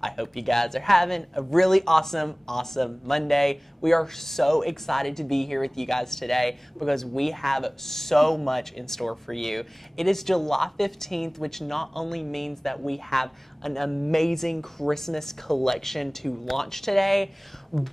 I hope you guys are having a really awesome, awesome Monday. We are so excited to be here with you guys today because we have so much in store for you. It is July 15th, which not only means that we have an amazing Christmas collection to launch today,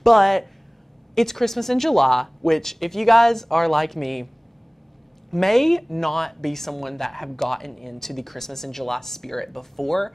but it's Christmas in July, which, if you guys are like me, may not be someone that have gotten into the Christmas in July spirit before,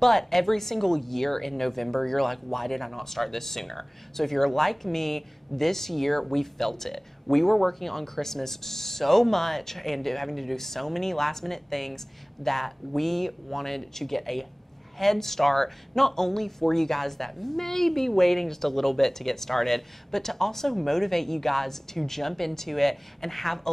but every single year in November, you're like, why did I not start this sooner? So if you're like me, this year we felt it. We were working on Christmas so much and having to do so many last minute things that we wanted to get a head start, not only for you guys that may be waiting just a little bit to get started, but to also motivate you guys to jump into it and have a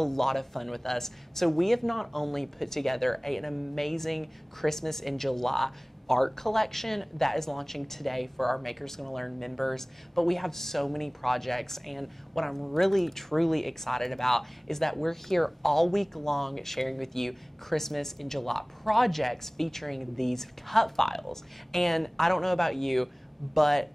lot of fun with us. So, we have not only put together an amazing Christmas in July art collection that is launching today for our Makers Gonna Learn members. But we have so many projects, and what I'm really truly excited about is that we're here all week long sharing with you Christmas in July projects featuring these cut files. And I don't know about you, but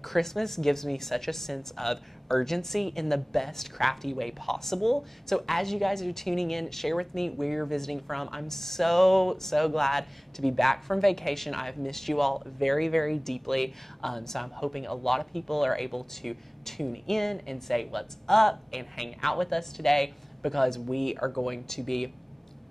Christmas gives me such a sense of urgency in the best crafty way possible. So as you guys are tuning in, share with me where you're visiting from. I'm so, so glad to be back from vacation. I've missed you all very, very deeply. Um, so I'm hoping a lot of people are able to tune in and say what's up and hang out with us today because we are going to be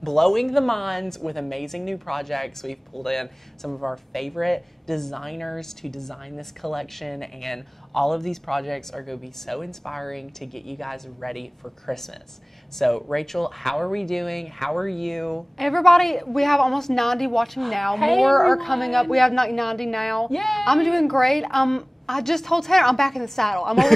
blowing the minds with amazing new projects. We've pulled in some of our favorite designers to design this collection, and all of these projects are going to be so inspiring to get you guys ready for Christmas. So, Rachel, how are we doing? How are you? Everybody, we have almost 90 watching now. Hey, More everyone. are coming up. We have like 90 now. Yay. I'm doing great. Um, I just told Tanner I'm back in the saddle. I'm over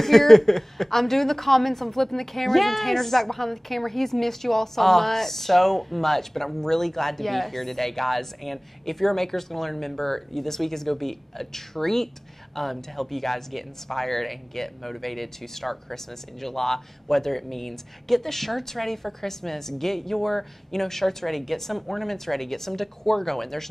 here. I'm doing the comments. I'm flipping the cameras, and Tanner's back behind the camera. He's missed you all so Oh, much. so much, but I'm really glad to Yes. be here today, guys. And if you're a Makers Gonna Learn member, this week is going to be a treat um, to help you guys get inspired and get motivated to start Christmas in July. Whether it means get the shirts ready for Christmas, get your you know shirts ready, get some ornaments ready, get some decor going. There's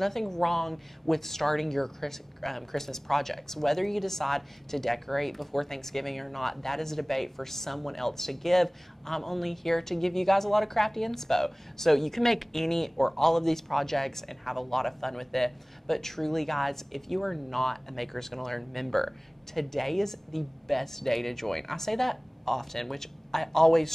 nothing wrong with starting your Chris, um, Christmas projects. Whether you decide to decorate before Thanksgiving or not, that is a debate for someone else to give. I'm only here to give you guys a lot of crafty inspo. So you can make any or all of these projects and have a lot of fun with it. But truly, guys, if you are not a Makers Gonna Learn member, today is the best day to join. I say that often, which I always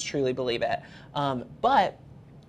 truly believe it. Um, but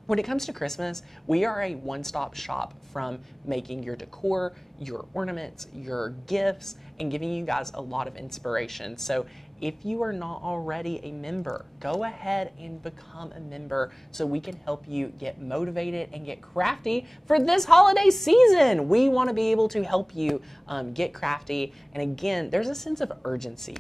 when it comes to Christmas, we are a one stop shop from making your decor, your ornaments, your gifts, and giving you guys a lot of inspiration. So if you are not already a member, go ahead and become a member so we can help you get motivated and get crafty for this holiday season. We want to be able to help you um, get crafty. And again, there's a sense of urgency.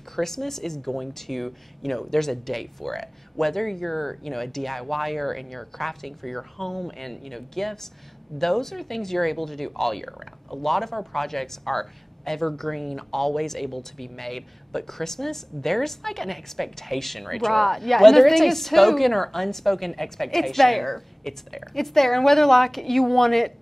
Christmas is going to, you know, there's a date for it. Whether you're, you know, a DIYer and you're crafting for your home and, you know, gifts, those are things you're able to do all year round. A lot of our projects are evergreen, always able to be made. But Christmas, there's like an expectation, Rachel. Right, yeah, and Whether the it's thing a is, too, spoken or unspoken expectation, It's there. It's there. It's there, and whether like you want it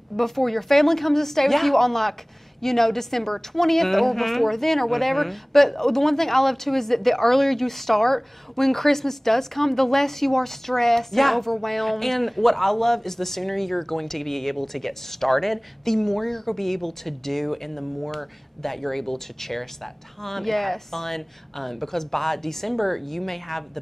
before your family comes to stay with Yeah. you on like you know December 20th or mm-hmm. before then or whatever. Mm-hmm. But the one thing I love too is that the earlier you start, when Christmas does come, the less you are stressed Yeah. and overwhelmed. And what I love is the sooner you're going to be able to get started, the more you're going to be able to do, and the more that you're able to cherish that time and have fun. Um, because by December, you may have the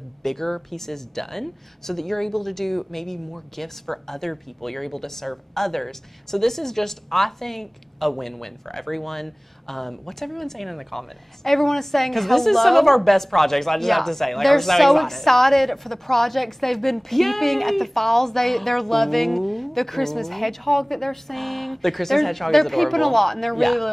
bigger pieces done so that you're able to do maybe more gifts for other people. You're able to serve others. So this is just, I think, a win win for everyone. Um, what's everyone saying in the comments? Everyone is saying Because this is some of our best projects, I just have to say. Like, they're so, so excited. excited. for the projects. They've been peeping at the files. They they're loving Ooh, the Christmas ooh. hedgehog that they're seeing. The Christmas they're, hedgehog They're peeping a lot, and they're really Yeah. really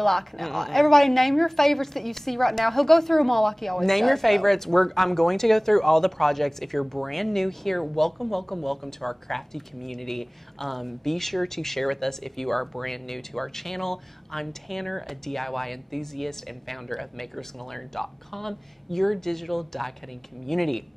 liking it. lot. Everybody, name your favorites that you see right now. He'll go through them all like he always Name does, your though. favorites. We're, I'm going to go through all the projects. If you're brand new here, welcome, welcome, welcome to our crafty community. Um, be sure to share with us if you are brand new to our channel. I'm Tanner, a DIY enthusiast and founder of MakersGonnaLearn.com, your digital die cutting community.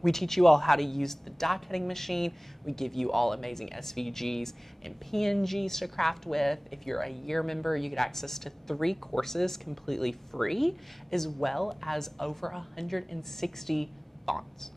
We teach you all how to use the die cutting machine. We give you all amazing SVGs and PNGs to craft with. If you're a year member, you get access to three courses completely free, as well as over 160 fonts.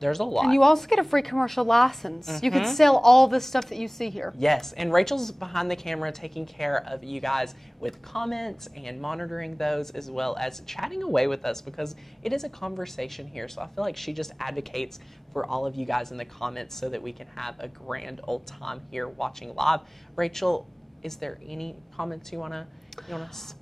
There's a lot. And you also get a free commercial license. You Mm-hmm. can sell all the stuff that you see here. Yes, and Rachel's behind the camera taking care of you guys with comments and monitoring those as well as chatting away with us because it is a conversation here. So I feel like she just advocates for all of you guys in the comments so that we can have a grand old time here watching live. Rachel, is there any comments you wanna you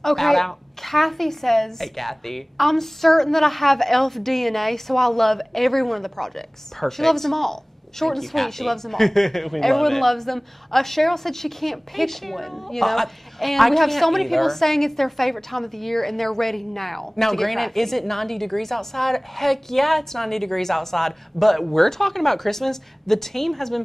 Okay. out? Kathy says, Hey Kathy. I'm certain that I have elf DNA, so I love every one of the projects. She loves them all. Short Thank and sweet, Kathy. she loves them all. We love Everyone it. loves them. Uh, Cheryl said she can't pick Cheryl. one, you know. Uh, I- and I we have so can't many people saying it's their favorite time of the year and they're ready now. Now, granted, is it 90 degrees outside? Heck yeah, it's 90 degrees outside. But we're talking about Christmas. The team has been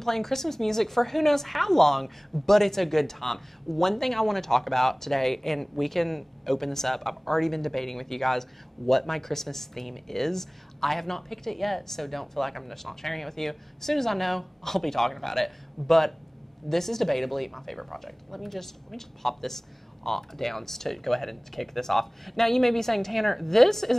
playing Christmas music for who knows how long, but it's a good time. One thing I want to talk about today, and we can open this up. I've already been debating with you guys what my Christmas theme is. I have not picked it yet, so don't feel like I'm just not sharing it with you. As soon as I know, I'll be talking about it. But this is debatably my favorite project. Let me just let me just pop this uh, down to go ahead and kick this off. Now you may be saying, Tanner, this is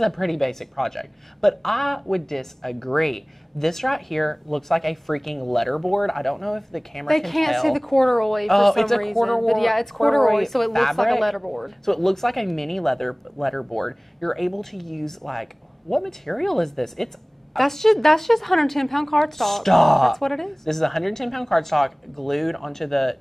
a pretty basic project, but I would disagree. This right here looks like a freaking letterboard. I don't know if the camera They can can't tell. see the corduroy for Oh, some it's a reason. corduroy- but yeah, it's corduroy corduroy, so it looks like a fabric. letterboard. So it looks like a mini leather letterboard. You're able to use like what material is this? It's That's just that's just 110 pound cardstock. Stop. That's what it is. This is 110 pound cardstock glued onto the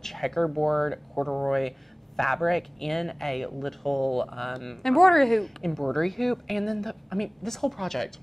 checkerboard corduroy fabric in a little um, Embroidery hoop. embroidery hoop. And then the, I mean, this whole project,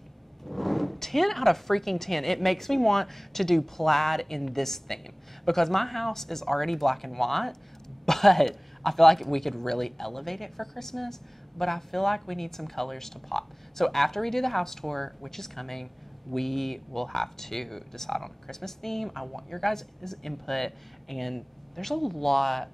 10 out of freaking 10. It makes me want to do plaid in this theme because my house is already black and white, but I feel like we could really elevate it for Christmas. But I feel like we need some colors to pop. So after we do the house tour, which is coming, we will have to decide on a Christmas theme. I want your guys' input, and there's a lot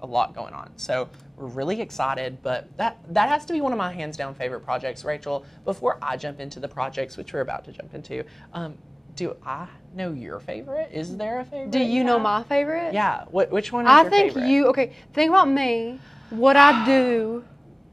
a lot going on. So we're really excited, but that that has to be one of my hands down favorite projects, Rachel. Before I jump into the projects, which we're about to jump into, um, do I know your favorite? Is there a favorite? Do you know my favorite? Yeah. What, which one is I think favorite? you okay. Think about me, what I do,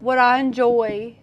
what I enjoy.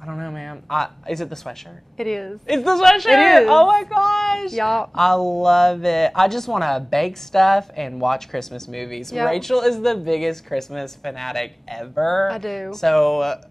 I don't know, man. I, is it the sweatshirt? It is. It's the sweatshirt. It is. Oh my gosh. Yup. I love it. I just want to bake stuff and watch Christmas movies. Yep. Rachel is the biggest Christmas fanatic ever. I do. So uh,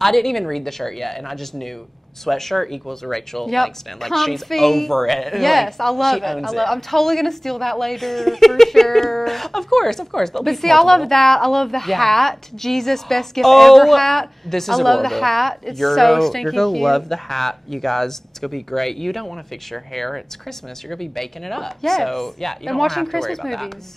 I didn't even read the shirt yet, and I just knew sweatshirt equals Rachel Yep. Langston. Like she's over it. Like, Yes, I love it. I love, it. I'm totally gonna steal that later for sure. Of course, of course. There'll But see, I love that. I love the Yeah. hat. Jesus, best gift Oh, ever hat. This is I love the hat. It's you're so gonna, stinking You're gonna cute. love the hat, you guys. It's gonna be great. You don't want to fix your hair. It's Christmas. You're gonna be baking it up. Yes. So yeah, you And watching have to worry Christmas movies.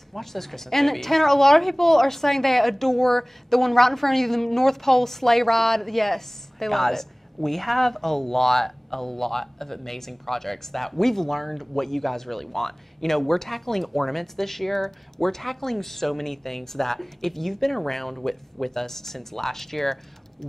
That. Watch those Christmas And movies. And Tanner, a lot of people are saying they adore the one right in front of you, the North Pole sleigh ride. Yes, they love it. We have a lot, a lot of amazing projects that we've learned what you guys really want. You know, we're tackling ornaments this year. We're tackling so many things that if you've been around with with us since last year,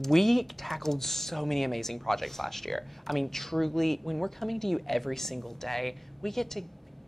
we tackled so many amazing projects last year. I mean, truly, when we're coming to you every single day, we get to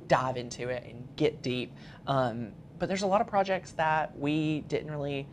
dive into it and get deep. Um, but there's a lot of projects that we didn't really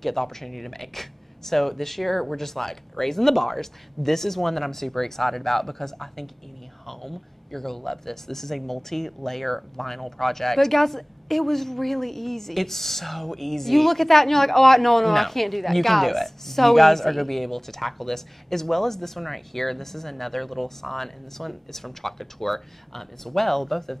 get the opportunity to make. So this year we're just like raising the bars. This is one that I'm super excited about because I think any home you're gonna love this. This is a multi-layer vinyl project. But guys, it was really easy. it's so easy. you look at that and you're like, oh, I, no, no, I can't do that. You guys, can do it. So you guys easy. are going to be able to tackle this, as well as this one right here. This is another little sign, and this one is from Chocolatour um, as well. Both of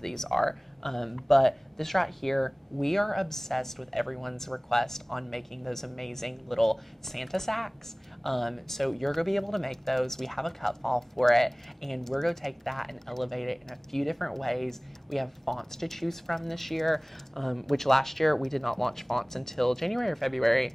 these are. Um, but this right here, we are obsessed with everyone's request on making those amazing little Santa sacks. Um, so you're going to be able to make those. We have a cut file for it, and we're going to take that and elevate it in a few different ways. We have fonts to choose from this year, um, which last year we did not launch fonts until January or February.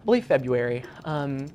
I believe February. Um,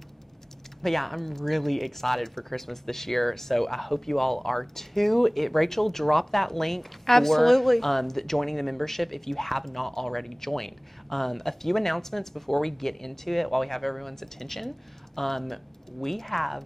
but yeah, I'm really excited for Christmas this year. So I hope you all are too. It, Rachel, drop that link for Absolutely. um, the, joining the membership if you have not already joined. Um, a few announcements before we get into it while we have everyone's attention. Um, we have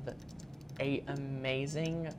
a amazing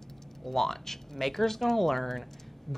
launch. Maker's gonna learn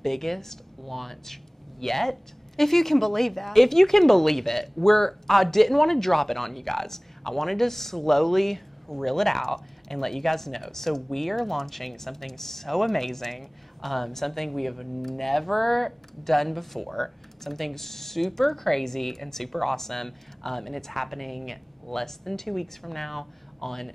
biggest launch yet. If you can believe that. If you can believe it, we're I didn't want to drop it on you guys. I wanted to slowly reel it out and let you guys know. So we are launching something so amazing, um, something we have never done before, something super crazy and super awesome, um, and it's happening less than two weeks from now on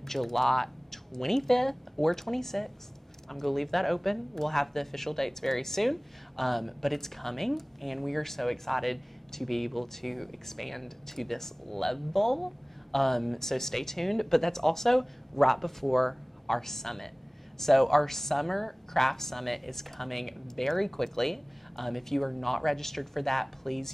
July 25th or 26th. I'm going to leave that open. We'll have the official dates very soon, um, but it's coming, and we are so excited to be able to expand to this level. Um, so stay tuned. But that's also right before our summit. So our summer craft summit is coming very quickly. Um, if you are not registered for that, please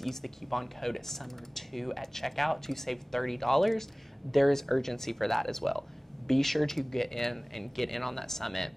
use the coupon code SUMMER2 at checkout to save $30. There is urgency for that as well. Be sure to get in and get in on that summit.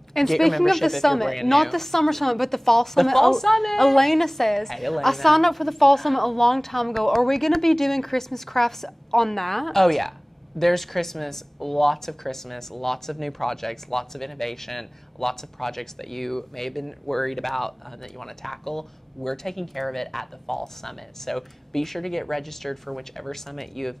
And Get speaking of the membership if you're summit, not the summer summit, but the fall summit. The fall summit. Elena says, Hey, I signed up for the fall summit a long time ago. Are we going to be doing Christmas crafts on that? Oh yeah. There's Christmas, lots of Christmas, lots of new projects, lots of innovation, lots of projects that you may have been worried about uh, that you want to tackle. We're taking care of it at the Fall Summit. So be sure to get registered for whichever summit you have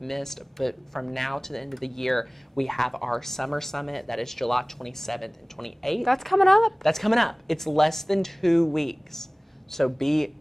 missed. But from now to the end of the year, we have our Summer Summit that is July 27th and 28th. That's coming up. That's coming up. It's less than two weeks. So be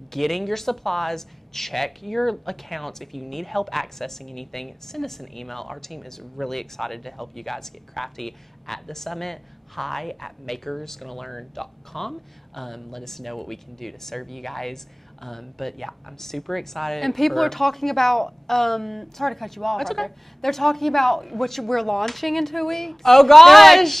getting your supplies, check your accounts. If you need help accessing anything, send us an email. Our team is really excited to help you guys get crafty at the summit. Hi at makersgonnalearn.com. Um, let us know what we can do to serve you guys. Um, but yeah, I'm super excited. And people for- are talking about. Um, sorry to cut you off. That's right okay. there. They're talking about what you, we're launching in two weeks. Oh They're, like, gosh!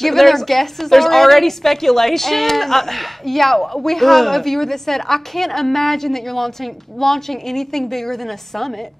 giving their there's, guesses there's already. already speculation. And Uh, yeah, we have a viewer that said, "I can't imagine that you're launching launching anything bigger than a summit."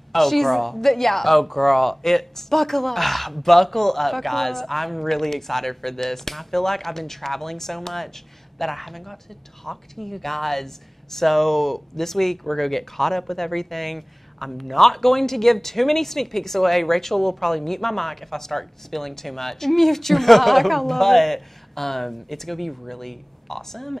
oh She's girl. the- yeah. Oh girl. It's Buckle up. Buckle up, Buckle guys. up. I'm really excited for this. And I feel like I've been traveling so much that I haven't got to talk to you guys. So this week, we're going to get caught up with everything. I'm not going to give too many sneak peeks away. Rachel will probably mute my mic if I start spilling too much. Mute your mic. I love it. but um, it's going to be really awesome.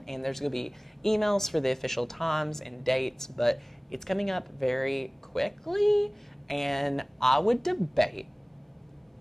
And there's going to be emails for the official times and dates, but it's coming up very quickly. And I would debate.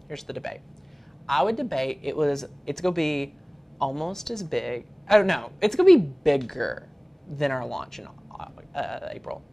Here's the debate. I would debate it was. It's going to be almost as big. Oh no, it's going to be bigger than our launch in uh, April.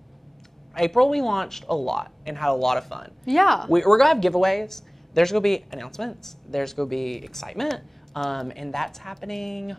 April we launched a lot and had a lot of fun. Yeah. We, we're gonna have giveaways. There's gonna be announcements. There's gonna be excitement, um, and that's happening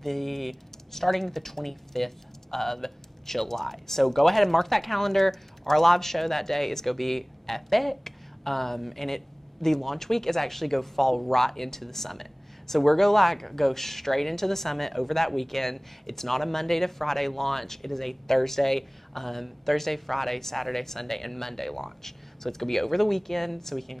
the starting the 25th of July. So go ahead and mark that calendar. Our live show that day is gonna be epic, um, and it the launch week is actually go fall right into the summit. So we're gonna like go straight into the summit over that weekend. It's not a Monday to Friday launch. It is a Thursday, um, Thursday, Friday, Saturday, Sunday, and Monday launch. So it's gonna be over the weekend, so we can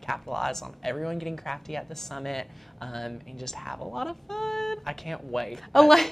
capitalize on everyone getting crafty at the summit um, and just have a lot of fun. I can't wait. Elaine,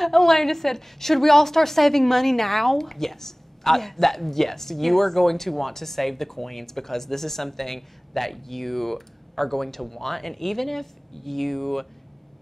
Elena said, "Should we all start saving money now?" Yes. Uh, Yes. That yes, you Yes. are going to want to save the coins because this is something that you are going to want. And even if you,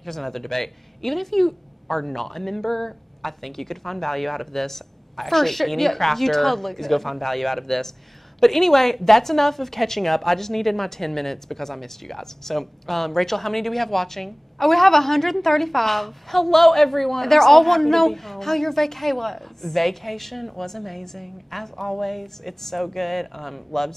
here's another debate. Even if you are not a member, I think you could find value out of this. Actually, sure. any Yeah, crafter you totally is going to find value out of this. But anyway, that's enough of catching up. I just needed my 10 minutes because I missed you guys. So, um, Rachel, how many do we have watching? Oh, we have 135. Hello, everyone. They're so all wanting to know how your vacay was. Vacation was amazing, as always. It's so good. Um, loved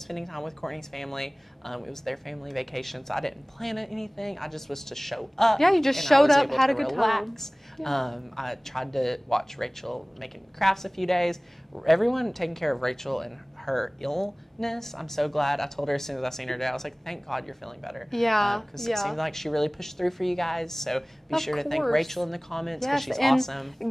spending time with Courtney's family. Um, it was their family vacation, so I didn't plan anything. I just was to show up. Yeah, you just showed up, had a good time. relax. Um, I tried to watch Rachel making crafts a few days. Everyone taking care of Rachel and her illness. I'm so glad. I told her as soon as I seen her today, I was like, "Thank God you're feeling better." Yeah, um, because yeah. it seemed like she really pushed through for you guys. So be Of sure to thank. Rachel in the comments because she's and awesome.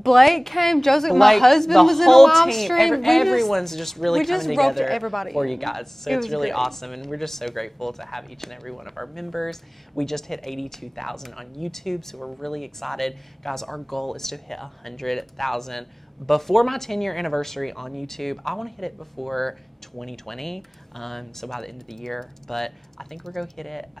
Blake came. Joseph, my husband the was in a whole live team, stream. every- We just- everyone's just, really we just coming roped together everybody for you guys. So It it's really great. awesome, and we're just so grateful to have each and every one of our members. We just hit 82,000 on YouTube, so we're really excited, guys. Our goal is to hit 100,000 before my 10 year anniversary on YouTube. I want to hit it before 2020, um, so by the end of the year. But I think we're going to hit it. I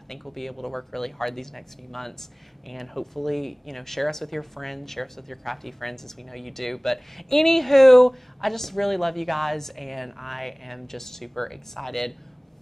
think we'll be able to work really hard these next few months and hopefully, you know, share us with your friends, share us with your crafty friends as we know you do. But anywho, I just really love you guys and I am just super excited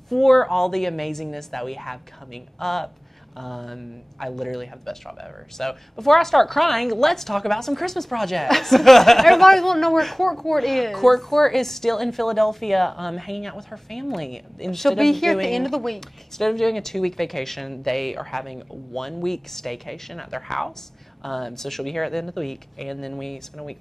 for all the amazingness that we have coming up. Um, I literally have the best job ever. So before I start crying, let's talk about some Christmas projects. Everybody's want to know where Court Court is. Court Court is still in Philadelphia, um, hanging out with her family. Instead She'll be here at the end of the week. Instead of doing a two week vacation, they are having one week staycation at their house. Um, so she'll be here at the end of the week, and then we spent a week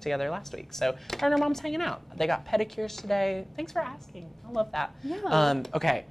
together last week. So her and her mom's hanging out. They got pedicures today. Thanks for asking. I love that. Yeah. Um, okay.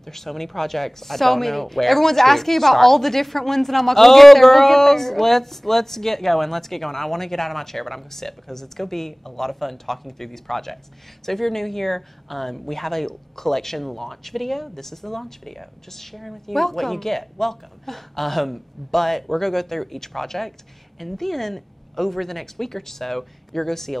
There's so many projects. I So don't many. know where Everyone's asking about start. all the different ones, and I'm like, we'll Oh, get there. girls, We'll get there. let's let's get going. Let's get going. I want to get out of my chair, but I'm gonna sit because it's gonna be a lot of fun talking through these projects. So if you're new here, um, we have a collection launch video. This is the launch video, just sharing with you what you get. Welcome. um, but we're gonna go through each project, and then over the next week or so, you're going to see a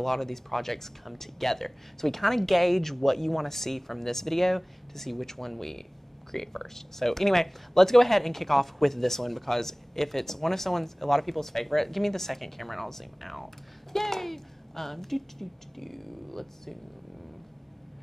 lot of these projects come together. So we kind of gauge what you want to see from this video to see which one we create first. So anyway, let's go ahead and kick off with this one because if it's one of someone's, a lot of people's favorite, give me the second camera and I'll zoom out. Yay! Um, do, do, do, do, do. Let's zoom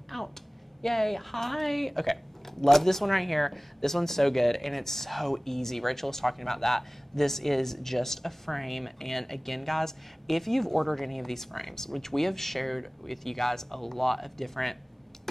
out. Yay, hi. Okay, love this one right here. This one's so good and it's so easy. Rachel was talking about that. This is just a frame. And again, guys, if you've ordered any of these frames, which we have shared with you guys a lot of different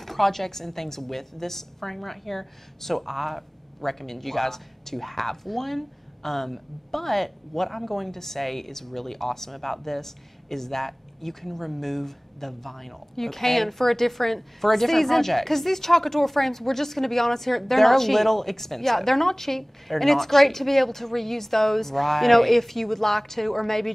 projects and things with this frame right here. So I recommend you guys to have one. Um, but what I'm going to say is really awesome about this is that you can remove the vinyl. You okay? can for a different For a different season. project. Because these Chocator frames, we're just going to be honest here, they're, They're not a cheap. little expensive. Yeah, they're not cheap, They're and it's great cheap. to be able to reuse those. Right. You know, if you would like to, or maybe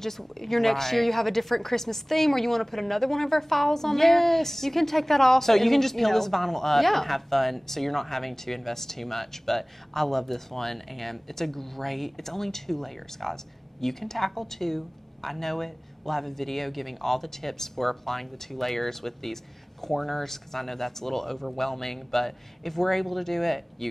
just your next year you have a different Christmas theme, or you want to put another one of our files on Yes. there. You can take that off. So you can just peel know, this vinyl up yeah. and have fun. So you're not having to invest too much. But I love this one, and it's a great. It's only two layers, guys. You can tackle two. I know it. We'll have a video giving all the tips for applying the two layers with these corners because I know that's a little overwhelming. But if we're able to do it, you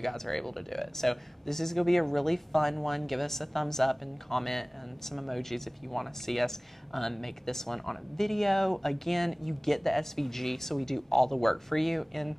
guys are able to do it. So this is going to be a really fun one. Give us a thumbs up and comment and some emojis if you want to see us um, make this one on a video. Again, you get the SVG, so we do all the work for you in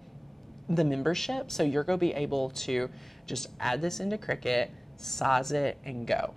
the membership. So you're going to be able to just add this into Cricut, size it, and go.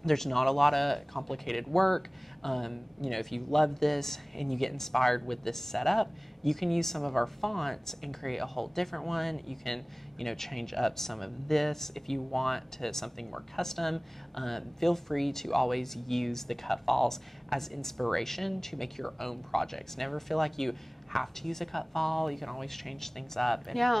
There's not a lot of complicated work. Um, you know, if you love this and you get inspired with this setup, you can use some of our fonts and create a whole different one. You can, you know, change up some of this if you want to something more custom. Um, feel free to always use the cut files as inspiration to make your own projects. Never feel like you have to use a cut file. You can always change things up, and Yeah.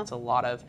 it's a lot of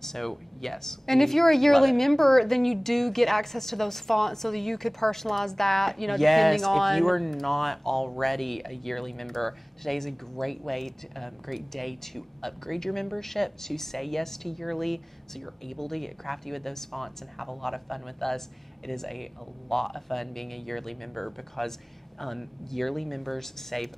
So yes. And if you're a yearly member, then you do get access to those fonts so that you could personalize that, you know, Yes, depending on. Yes, if you are not already a yearly member, today is a great way, to, um, great day to upgrade your membership to say yes to yearly, so you're able to get crafty with those fonts and have a lot of fun with us. It is a, a lot of fun being a yearly member because um, yearly members save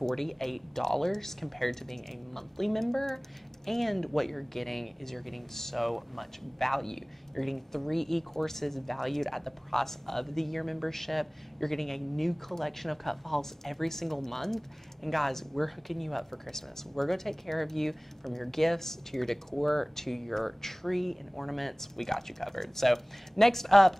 $48 compared to being a monthly member. And what you're getting is you're getting so much value. You're getting three e courses valued at the price of the year membership. You're getting a new collection of cut files every single month. And guys, we're hooking you up for Christmas. We're to take care of you from your gifts to your decor to your tree and ornaments. We got you covered. So, next up,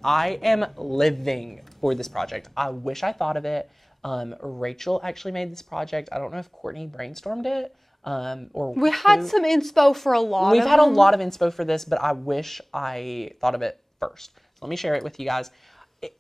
I am living for this project. I wish I thought of it. Um, Rachel actually made this project. I don't know if Courtney brainstormed it. Um, or we had some inspo for a lot. We've had a lot of inspo for this, but I wish I thought of it first. So let me share it with you guys.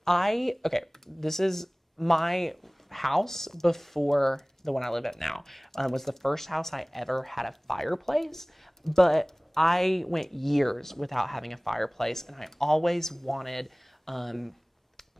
I okay, this is my house before the one I live at now. Um, was the first house I ever had a fireplace, but I went years without having a fireplace, and I always wanted um,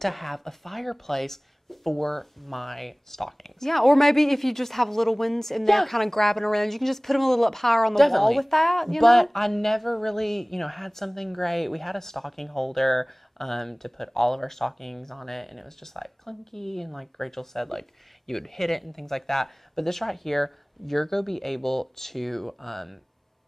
to have a fireplace for my stockings. Yeah, or maybe if you just have little ones and they're Yeah. kind of grabbing around, you can just put them a little up higher on the wall with that. You but know? I never really, you know, had something great. We had a stocking holder um, to put all of our stockings on it, and it was just like clunky. And like Rachel said, like you would hit it and things like that. But this right here, you're going to be able to um,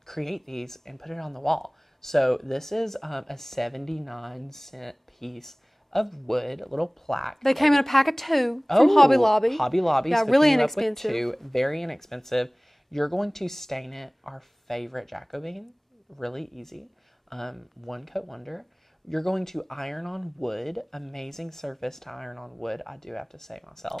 create these and put it on the wall. So this is um, a 79 cent piece of wood, a little plaque. They came in a pack of two from Hobby Oh, Lobby. Hobby Lobby. Yeah, really inexpensive. Two, very inexpensive. You're going to stain it our favorite Jacobean. Really easy. Um, one coat wonder. You're going to iron on wood. Amazing surface to iron on wood. I do have to say myself.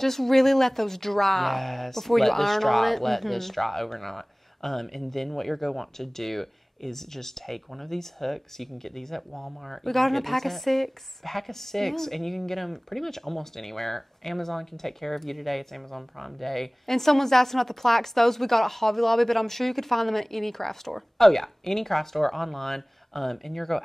Just really let those dry Yes, before you iron dry, on it. Let Mhm. this dry overnight. Um, and then what you're going to want to do is just take one of these hooks. You can get these at Walmart. We You got can in a pack of six. pack of six, and you can get them pretty much almost anywhere. Amazon can take care of you today. It's Amazon Prime Day. And someone's asking about the plaques. Those we got at Hobby Lobby, but I'm sure you could find them at any craft store. Oh yeah, any craft store online, um, and you're gonna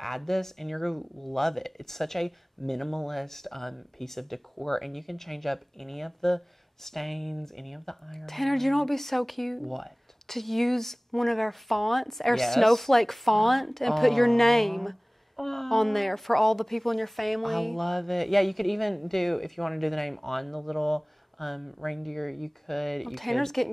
add this, and you're gonna love it. It's such a minimalist um, piece of decor, and you can change up any of the stains, any of the iron. Tanner, do you know what would be so cute? what? To use one of our fonts, our Yes. snowflake font, and put your name on there for all the people in your family. I love it. Yeah, you could even do if you want to do the name on the little um, reindeer. You could. you Oh, Tanner's could, getting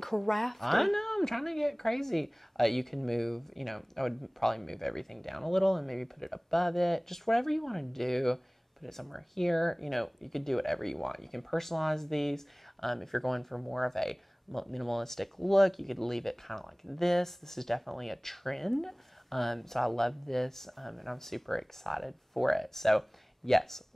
crafty. I know. I'm trying to get crazy. Uh, you can move. You know, I would probably move everything down a little and maybe put it above it. Just whatever you want to do. Put it somewhere here. You know, you could do whatever you want. You can personalize these. Um, if you're going for more of a minimalistic look, you could leave it kind of like this. This is definitely a trend. Um, so I love this, um, and I'm super excited for it. So yes,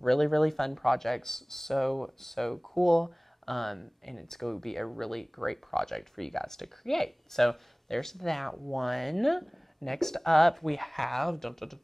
really, really fun projects. So so cool. Um, and it's going to be a really great project for you guys to create. So there's that one. Next up, we have dun, dun, dun,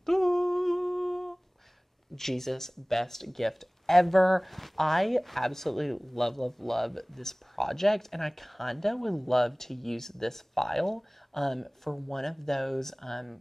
Jesus best gift ever. I absolutely love, love, love this project, and I kinda would love to use this file um, for one of those um,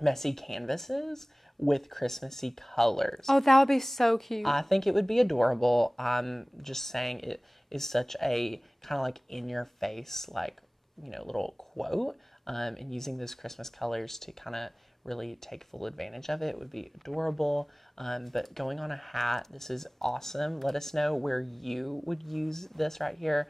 messy canvases with Christmassy colors. Oh, that would be so cute. I think it would be adorable. I'm just saying it is such a kind of like in your face, like, you know, little quote. Um, and using those Christmas colors to kind of really take full advantage of it would be adorable. Um, but going on a hat, this is awesome. Let us know where you would use this right here.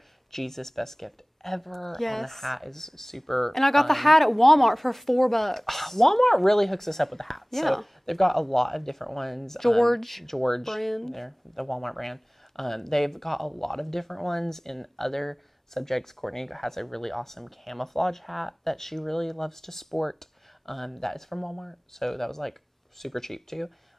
Jesus, best gift ever. On the hat is super. and I got the hat at Walmart for four bucks. Walmart really hooks us up with the hats. Yeah. So they've got a lot of different ones. Um, George George brand. They're the Walmart brand. Um, they've got a lot of different ones in other subjects. Courtney has a really awesome camouflage hat that she really loves to sport. Um, that is from Walmart. So that was like super cheap too.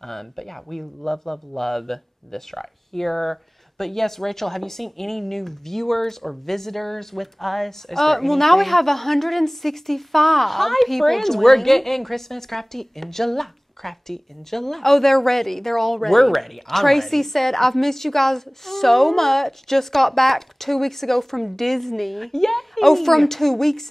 Um, but yeah, we love, love, love this right here. But yes, Rachel, have you seen any new viewers or visitors with us? Uh, well, now we have 165 Hi, people friends. We're joining. getting Christmas crafty in July. Crafty in July. Oh, they're ready. They're all ready. We're ready. I'm Tracy ready. said, I've missed you guys so oh. much. Just got back two weeks ago from Disney. Yay! Oh, from two weeks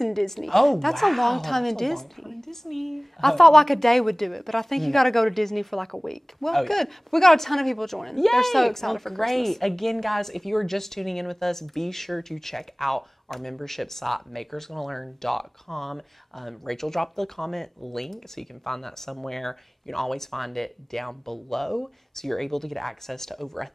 in Disney. Oh, That's a long wow, time in that's long Disney. time in Disney. I thought like a day would do it, but I think you mm. got to go to Disney for like a week. Well, Oh, yeah. good. We got a ton of people joining. They're so excited Well, for great. Christmas. Again, guys, if you are just tuning in with us, be sure to check out our membership site, makersgonnalearn.com. Um, Rachel dropped the comment link, so you can find that somewhere. You can always find it down below, so you're able to get access to over a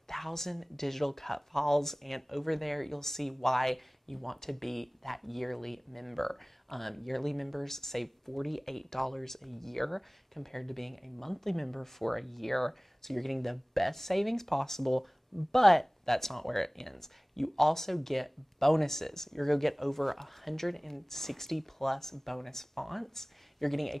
thousand digital cut files. And over there, you'll see why you want to be that yearly member. Um, yearly members save $48 a year compared to being a monthly member for a year. So you're getting the best savings possible, but that's not where it ends. You also get bonuses. You're going to get over 160 plus bonus fonts. You're getting a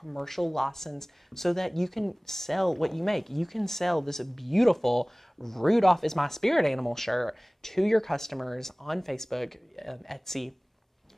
commercial license so that you can sell what you make. You can sell this beautiful Rudolph is my spirit animal shirt to your customers on Facebook, um, Etsy,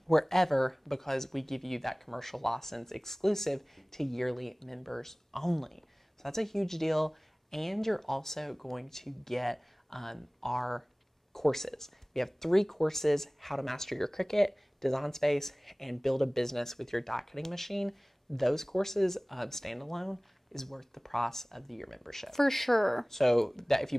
wherever because we give you that commercial license exclusive to yearly members only. So that's a huge deal. And you're also going to get um, our courses. We have three courses how to master your Cricut, design space, and build a business with your dot cutting machine. Those courses, um, standalone, is worth the price of the year membership. For sure. So that if you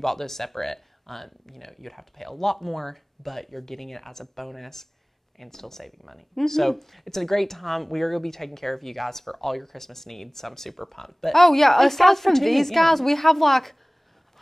bought those separate, um, you know, you'd have to pay a lot more, but you're getting it as a bonus and still saving money. Mm-hmm. So it's a great time. We are going to be taking care of you guys for all your Christmas needs. So I'm super pumped. But Oh, yeah. Aside from these in. guys, we have like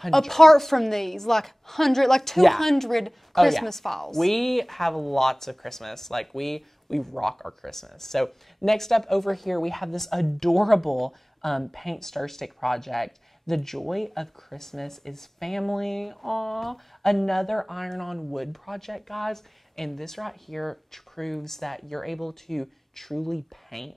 Hundreds. apart from these, like hundred, like two hundred yeah. Christmas files. We have lots of Christmas. Like we we rock our Christmas. So next up over here we have this adorable um, paint stir stick project. The joy of Christmas is family. Aw, another iron on wood project, guys. And this right here proves that you're able to truly paint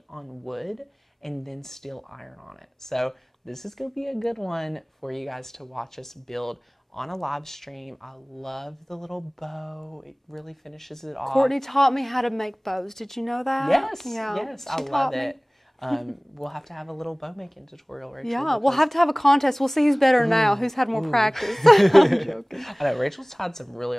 on wood and then still iron on it. So this is gonna be a good one for you guys to watch us build on a live stream. I love the little bow. It really finishes it off. Courtney taught me how to make bows. Did you know that? Yes, Yeah. yes, I she love taught me. Um, we'll have to have a little bow making tutorial, Rachel. Yeah, we'll have to have a contest. We'll see who's better now, who's had more practice. I'm joking. I know Rachel's had some really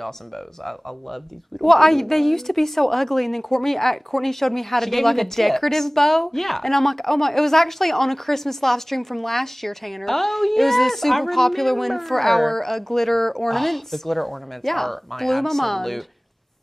awesome bows. I, I love these. Well, I they used to be so ugly, and then Courtney uh, Courtney showed me how to She do like a tips. decorative bow. Yeah. and I'm like, oh my! It was actually on a Christmas live stream from last year, Tanner. Oh, It was a super popular one for our uh, glitter ornaments. The glitter ornaments Yeah, are my blew my mind. absolute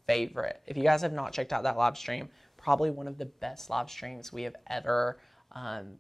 favorite. If you guys have not checked out that live stream, probably one of the best live streams we have ever. Um,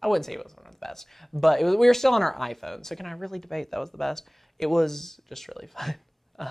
I wouldn't say it was one of the best, but it was, we were still on our iPhone. So can I really debate that was the best? It was just really fun.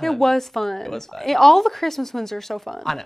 it was fun. It was fun. all the Christmas ones are so fun. I know.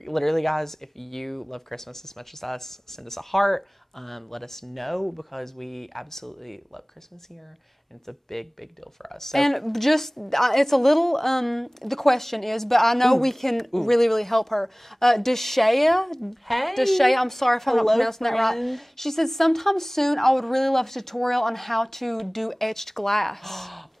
Literally, guys, if you love Christmas as much as us, send us a heart. Um, let us know because we absolutely love Christmas here, and it's a big, big deal for us. So, And just, uh, it's a little, um, the question is, but I know we can really, really help her. Uh, Deshaya, hey, Deshaya, I'm sorry if I'm not Hello, pronouncing that right. She says, sometime soon I would really love a tutorial on how to do etched glass.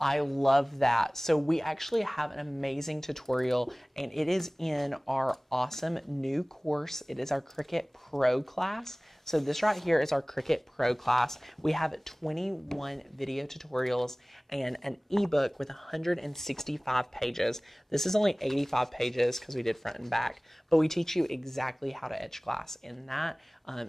I love that. So we actually have an amazing tutorial and it is in our awesome new course. It is our Cricut Pro class. So this right here is our Cricut Pro class. We have 21 video tutorials and an ebook with 165 pages. This is only 85 pages because we did front and back, but we teach you exactly how to etch glass in that. Um,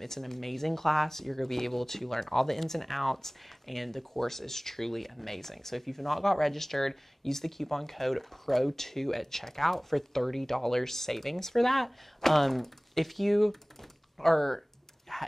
it's an amazing class. You're going to be able to learn all the ins and outs, and the course is truly amazing. So if you've not got registered, use the coupon code PRO2 at checkout for $30 savings for that. Um, if you are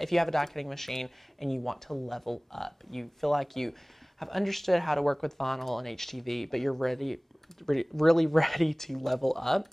if you have a die cutting machine and you want to level up, you feel like you have understood how to work with vinyl and HTV, but you're ready, ready really ready to level up,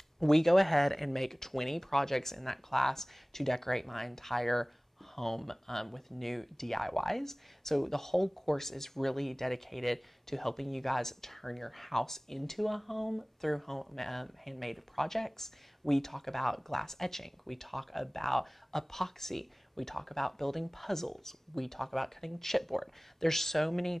we go ahead and make 20 projects in that class to decorate my entire home um, with new DIYs. So the whole course is really dedicated to helping you guys turn your house into a home through home um, handmade projects. We talk about glass etching. We talk about epoxy. We talk about building puzzles. We talk about cutting chipboard. There's so many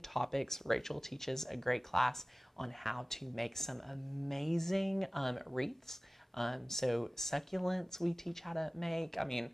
topics. Rachel teaches a great class on how to make some amazing um, wreaths. Um, so succulents we teach how to make. I mean,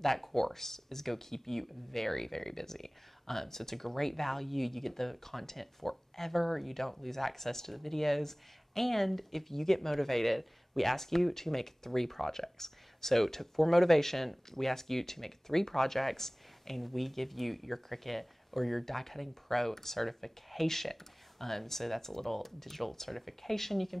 that course is go keep you very very busy. Um, so it's a great value. You get the content forever. You don't lose access to the videos. And if you get motivated, we ask you to make three projects. So to, for motivation, we ask you to make three projects, and we give you your Cricut or your Die Cutting Pro certification. Um, so that's a little digital certification you can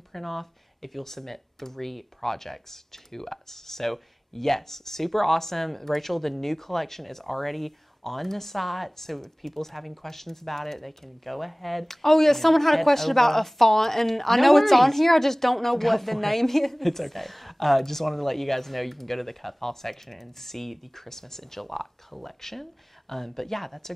print off if you'll submit three projects to us. So yes, super awesome. Rachel, the new collection is already on the site. So if people's having questions about it, they can go ahead. Oh yeah, someone had a question about a font, and I No know it's on here. I just don't know what the it. name is. It's okay. Uh, just wanted to let you guys know you can go to the cut file section and see the Christmas in July collection. Um, but yeah, that's a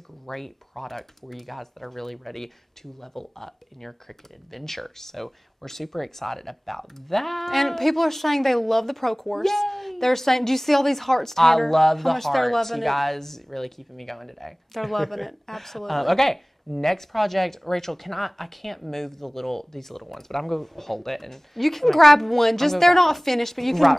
great product for you guys that are really ready to level up in your Cricut adventures. So we're super excited about that. And people are saying they love the pro course. Yay! They're saying, do you see all these hearts, I love How the much hearts. they're loving you it. guys really keeping me going today. They're loving it. Absolutely. Um, okay, next project, Rachel. Can I? I can't move the little these little ones, but I'm gonna hold it and You can grab one. Just they're not finished, but you can Right, right,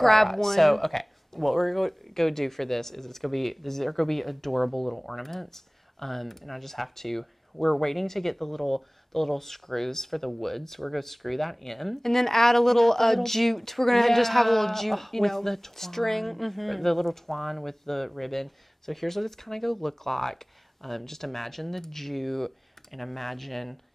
grab right. one. So okay, what we're going to go do for this is it's gonna be these are gonna be adorable little ornaments, um, and I just have to. We're waiting to get the little the little screws for the wood, so we're gonna screw that in. and then add a little, uh, little- jute. We're gonna just have a little jute, oh, you with know, the string. twine, hmm the little twine with the ribbon. So here's what it's kind of gonna look like. Um, just imagine the jute and imagine,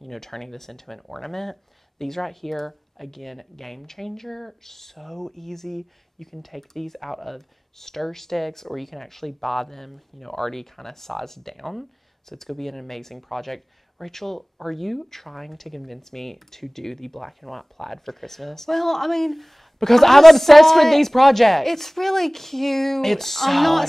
you know, turning this into an ornament. These right here, again, game changer. So easy. You can take these out of stir sticks or you can actually buy them, you know, already kind of sized down. So it's going to be an amazing project. Rachel, are you trying to convince me to do the black and white plaid for Christmas? Well, I mean, Because I I'm obsessed with these projects. it's really cute. It's so I'm so not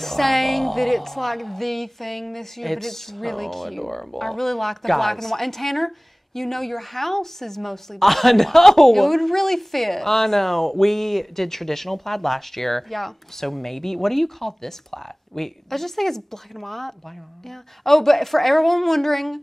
saying that it's like the thing this year, but It's it's really so cute. adorable. I really like the black and white. And Tanner, you know your house is mostly black. I know. It would really fit. I know. We did traditional plaid last year. Yeah. So maybe, what do you call this plaid? We, I just think it's black and white. black and white. Yeah. Oh, but for everyone wondering,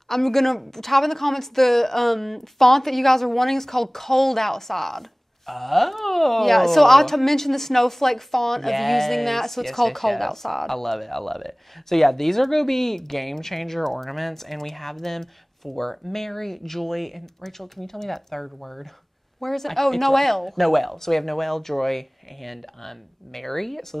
I'm gonna type in the comments the um, font that you guys are wanting is called Cold Outside. Oh. Yeah. So I t- mentioned the snowflake font of using that, so it's yes, called yes, Cold yes. Outside. I love it. I love it. So yeah, these are going to be game changer ornaments, and we have them for Mary, Joy, and Rachel. Can you tell me that third word? Where is it? Oh, Noel. Noel. So we have Noel, Joy, and um, Mary. So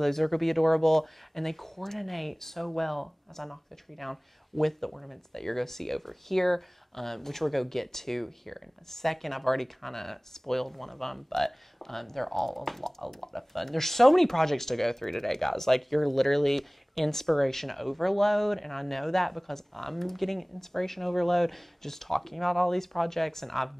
those are going to be adorable, and they coordinate so well as I knock the tree down with the ornaments that you're going to see over here, um, which we're going to get to here in a second. I've already kind of spoiled one of them, but um, they're all a lot, a lot of fun. There's so many projects to go through today, guys. Like you're literally inspiration overload, and I know that because I'm getting inspiration overload just talking about all these projects, and I've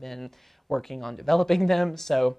been working on developing them. So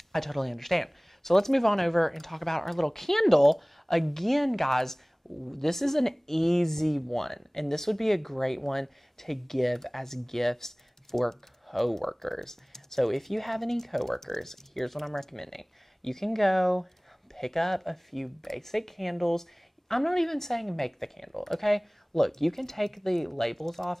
I totally understand. So let's move on over and talk about our little candle. Again, guys, this is an easy one, and this would be a great one to give as gifts for coworkers. So if you have any coworkers, here's what I'm recommending. You can go pick up a few basic candles. I'm not even saying make the candle, okay? Look, you can take the labels off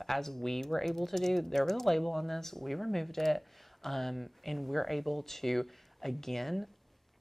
as we were able to do. There was a label on this, we removed it, um, and we're able to, again,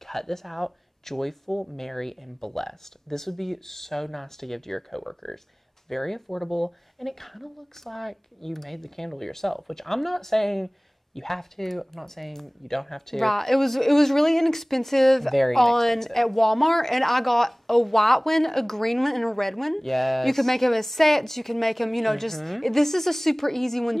cut this out joyful, merry, and blessed. This would be so nice to give to your coworkers. Very affordable, and it kind of looks like you made the candle yourself, which I'm not saying you have to. I'm not saying you don't have to. Right. It was it was really inexpensive Very on inexpensive. at Walmart, and I got a white one, a green one, and a red one. You Yes. Mm-hmm. could make them as sets. You can make them, you know, just this is a super easy one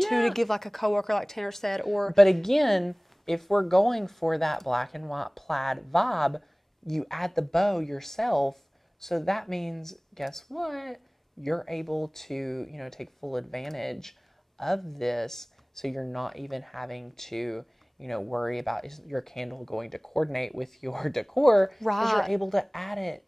too Yeah. to give like a coworker, like Tanner said, or But again, if we're going for that black and white plaid vibe, you add the bow yourself. So that means, guess what? You're able to, you know, take full advantage of this. So you're not even having to, you know, worry about is your candle going to coordinate with your decor because you're able to add it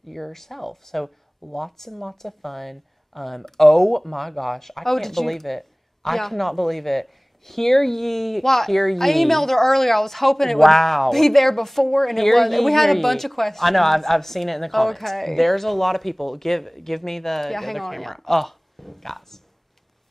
yourself. So lots and lots of fun. Um, oh my gosh, I Oh, can't did you- believe it. I Yeah. cannot believe it. Hear ye, Why? hear ye. I emailed her earlier. I was hoping it Wow. would be there before, and it was. ye, We had a bunch ye. of questions. I know. I've, I've seen it in the comments. Okay. There's a lot of people. Give give me the, Yeah, the hang on, camera. yeah. Oh, guys,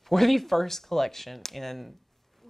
for the first collection in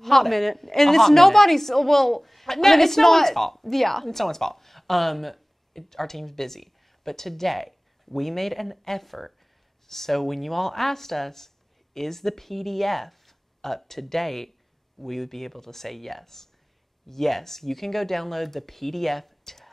hot minute, and it's hot minute. nobody's. Well, I No, mean, it's it's, no not. one's fault. Yeah. it's no one's fault. Um, it, our team's busy, but today we made an effort. So when you all asked us, is the PDF up to date? We would be able to say yes. Yes, you can go download the PDF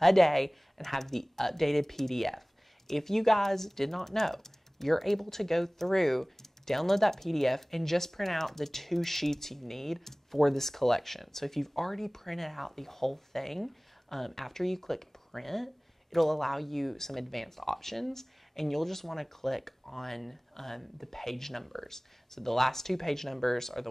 today and have the updated PDF. If you guys did not know, you're able to go through, download that PDF, and just print out the two sheets you need for this collection. So if you've already printed out the whole thing, um, after you click print, it'll allow you some advanced options and you'll just want to click on um, the page numbers. So the last two page numbers are the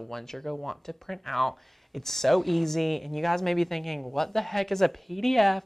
ones you're going to want to print out. It's so easy, and you guys may be thinking, what the heck is a PDF?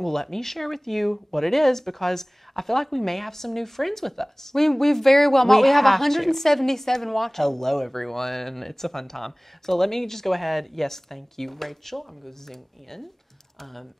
Well, let me share with you what it is because I feel like we may have some new friends with us. We we very well might. We We, have, have to. 177 watching. Hello, everyone. It's a fun time. So let me just go ahead. Yes, thank you, Rachel. I'm going to zoom in. Um,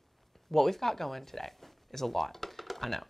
what we've got going today is a lot, I know.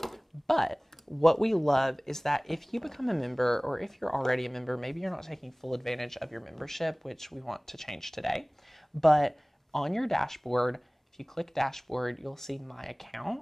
But what we love is that if you become a member, or if you're already a member, maybe you're not taking full advantage of your membership, which we want to change today. But on your dashboard, you click dashboard, you'll see my account.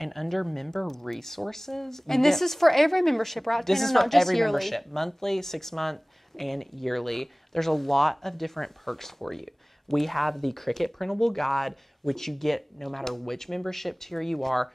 And under member resources, And this is for every membership, right? this Tanner? is not for just every yearly. membership, monthly, six month, and yearly. There's a lot of different perks for you. We have the Cricut printable guide, which you get no matter which membership tier you are,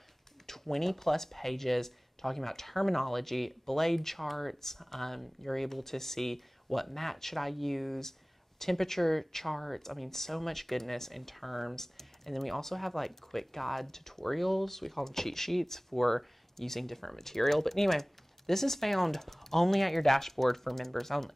20 plus pages talking about terminology, blade charts. Um, you're able to see what mat should I use, temperature charts. I mean, so much goodness in terms. And then we also have like quick guide tutorials. We call them cheat sheets for using different material. But anyway, This is found only at your dashboard for members only.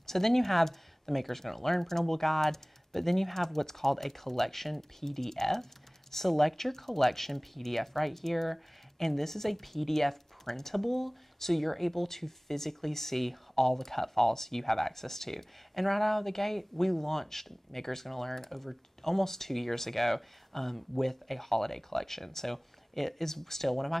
So then you have the Makers Gonna Learn printable guide, but then you have what's called a collection PDF. Select your collection PDF right here, and this is a PDF printable, so you're able to physically see all the cut files you have access to. And right out of the gate, we launched Makers Gonna Learn over almost two years ago um, with a holiday collection. So it is still one of my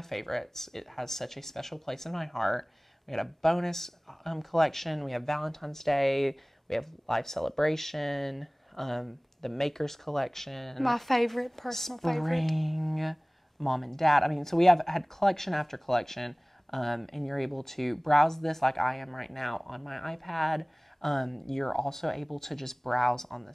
favorites. It has such a special place in my heart. We had a bonus um, collection. We have Valentine's Day. We have Life Celebration. Um, the Makers Collection. My favorite, personal favorite. Spring, Mom and Dad. I mean, so we have had collection after collection, um, and you're able to browse this like I am right now on my iPad. Um, you're also able to just browse on the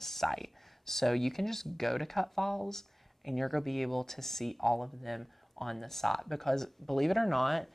site. So you can just go to cut files and you're going to be able to see all of them on the site because believe it or not,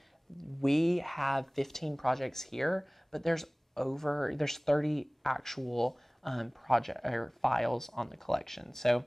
we have 15 projects here, but there's over there's 30 actual um, project or files on the collection. So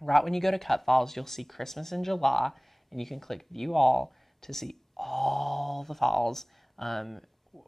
right when you go to cut files, you'll see Christmas in July, and you can click View All to see all the falls. Um,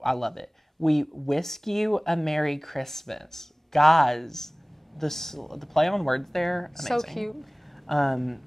I love it. We whisk you a Merry Christmas, guys. The the play on words there, amazing. So cute. Um,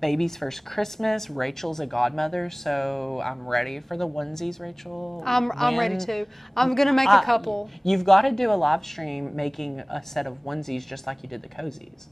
baby's first Christmas. Rachel's a godmother, so I'm ready for the onesies, Rachel. I'm, I'm ready too. I'm gonna make uh, a couple. You've got to do a live stream making a set of onesies just like you did the cozies.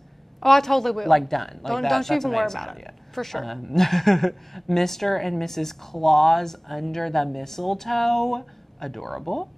Oh, I totally will. Like done. Like Don't- that- don't you even worry about it. For sure. Um, Mr. and Mrs. Claus under the mistletoe. Adorable.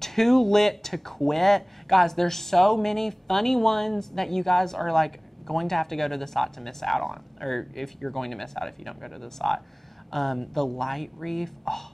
Too lit to quit. Guys, there's so many funny ones that you guys are like going to have to go to the site to miss out on. Or if you're going to miss out if you don't go to the site. Um, the light reef. Oh,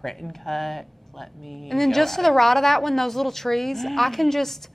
print and cut. Let me. and then just to the right of that one, those little trees, I can just,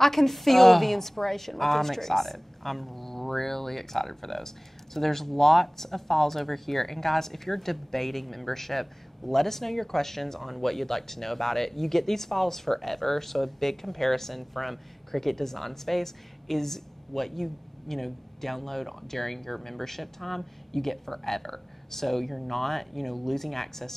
I can feel the inspiration with I'm those trees. excited. I'm really excited for those. So there's lots of files over here. And guys, if you're debating membership, let us know your questions on what you'd like to know about it. You get these files forever. So a big comparison from Cricut Design Space is what you, you know, download during your membership time, you get forever. So you're not, you know, losing access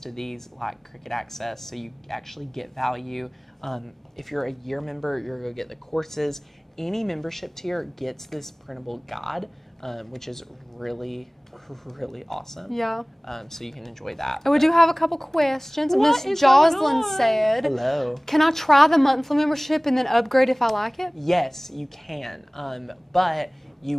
to these like Cricut Access. So you actually get value. Um, if you're a year member, you're to get the courses. Any membership tier gets this printable guide, um, which is really, really awesome. Yeah. Um, so you can enjoy that. And we do have a couple questions. Miss is going Jocelyn on? said, Hello. "Can I try the monthly membership and then upgrade if I like it?" Yes, you can, um, but you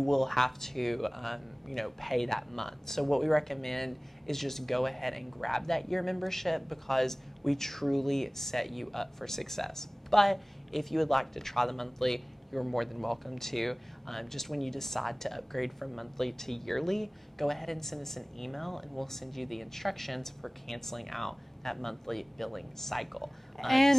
will have to, um, you know, pay that month. So what we recommend is just go ahead and grab that year membership because we truly set you up for success. But if you would like to try the monthly, you're more than welcome to. Um, just when you decide to upgrade from monthly to yearly, go ahead and send us an email, and we'll send you the instructions for canceling out that monthly billing cycle, um, And-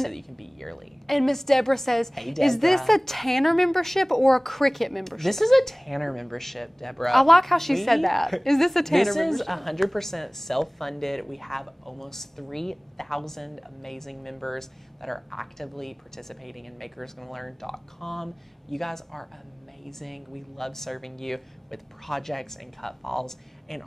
so that you can be yearly. And Miss Deborah says, Hey, "Is this a Tanner membership or a Cricut membership?" This is a Tanner membership, Deborah. I like how she We- said that. Is this a Tanner This is membership? 100% self-funded. We have almost 3,000 amazing members that are actively participating in makersgonnalearn.com. You guys are amazing. We love serving you with projects and cut files. And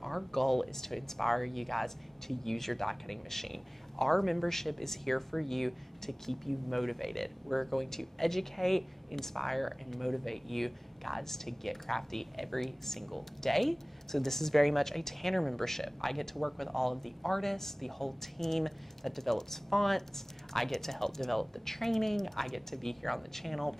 our goal is to inspire you guys to use your die cutting machine. Our membership is here for you to keep you motivated. We're going to educate, inspire, and motivate you guys to get crafty every single day. So this is very much a Tanner membership. I get to work with all of the artists, the whole team that develops fonts. I get to help develop the training. I get to be here on the channel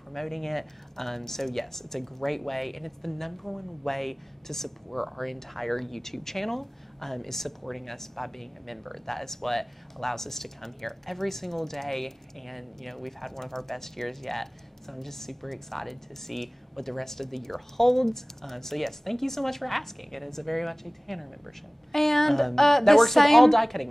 promoting it. Um, so yes, it's a great way, and it's the number one way to support our entire YouTube channel. Um, is supporting us by being a member. That is what allows us to come here every single day, and you know we've had one of our best years yet. So I'm just super excited to see what the rest of the year holds. Uh, so yes, thank you so much for asking. It is a very much a Tanner membership. and Um, uh, that works same, with all die cutting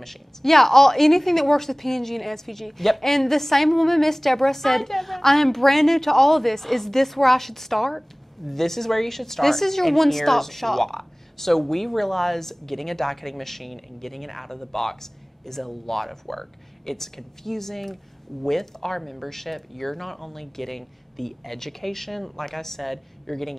machines. Yeah, all anything that works with PNG and SVG. Yep. And the same woman, Miss Deborah, said, Deborah. "I am brand new to all of this. Is this where I should start?" This is where you should start. This is your one-stop shop. Why. So we realize getting a die cutting machine and getting it out of the box is a lot of work. It's confusing. With our membership, you're not only getting the education, like I said, you're getting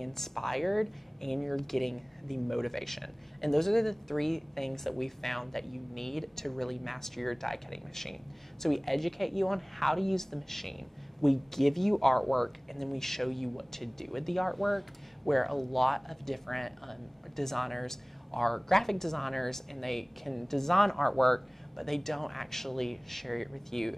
inspired and you're getting the motivation. And those are the three things that we found that you need to really master your die cutting machine. So we educate you on how to use the machine. We give you artwork and then we show you what to do with the artwork, where a lot of different um, designers are graphic designers and they can design artwork, but they don't actually share with you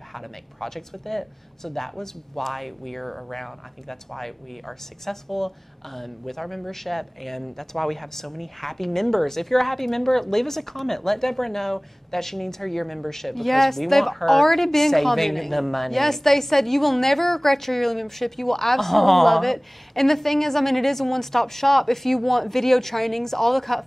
how to make projects with it. So that was why we are around. I think that's why we are successful um, with our membership, and that's why we have so many happy members. If you're a happy member, leave us a comment. Let Deborah know that she needs her year membership because Yes, we they've want her already been saving commenting. the money. Yes, they said you will never regret your yearly membership. You will absolutely Aw. love it. And the thing is, I mean, it is a one-stop shop. If you want video trainings, all the cut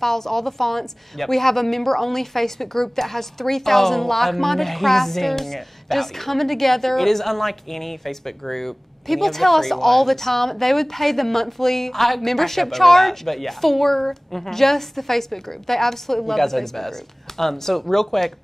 files, all the fonts, Yep. we have a member-only Facebook group that has 3,000 Oh, like-minded amazing crafters just value. coming together. It is unlike any Facebook group. People tell us all the time they would pay the monthly I membership charge that, but yeah. for just the Facebook group. They absolutely You love guys the are Facebook the best. group. Um, so, real quick,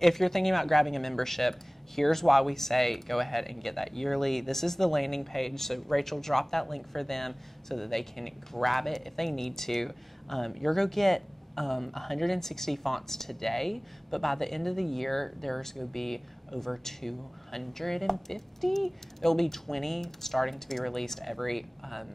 if you're thinking about grabbing a membership, here's why we say go ahead and get that yearly. This is the landing page. So, Rachel dropped that link for them so that they can grab it if they need to. Um, you're going to get um, 160 fonts today, but by the end of the year, there's going to be over 250. There will be 20 starting to be released every um,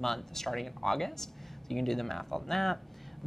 month starting in August. So you can do the math on that.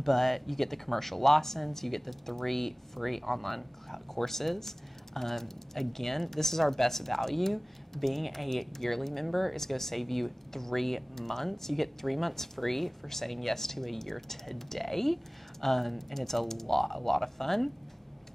But you get the commercial license, you get the three free online courses. Um, again, this is our best value. Being a yearly member is going to save you three months. You get three months free for saying yes to a year today, um, and it's a lot, a lot of fun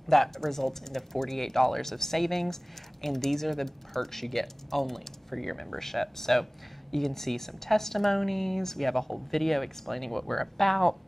that results into $48 of savings. And these are the perks you get only for your membership. So you can see some testimonies. We have a whole video explaining what we're about.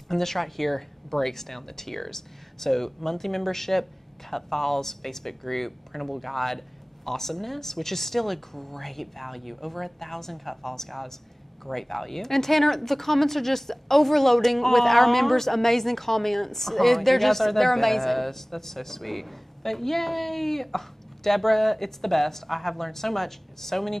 And this right here breaks down the tiers. So monthly membership cut files facebook group printable guide awesomeness which is still a great value. Over a thousand cut files guys great value And Tanner, the comments are just overloading with our members' amazing comments. Aw, It- they're just are the they're amazing. That's so sweet. But yay, oh, Deborah, it's the best. I have learned so much. So many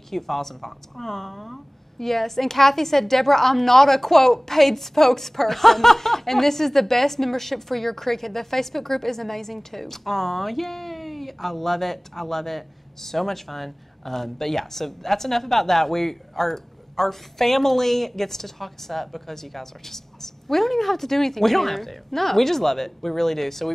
cute files and fonts. Aww. Yes, and Kathy said, Deborah, I'm not a quote paid spokesperson, and this is the best membership for your Cricut. The Facebook group is amazing too. Aw, yay! I love it. I love it. So much fun. Um, but yeah, so that's enough about that. We our our family gets to talk us up because you guys are just awesome. We don't even have to do anything. We don't have to. No. We just love it. We really do. So we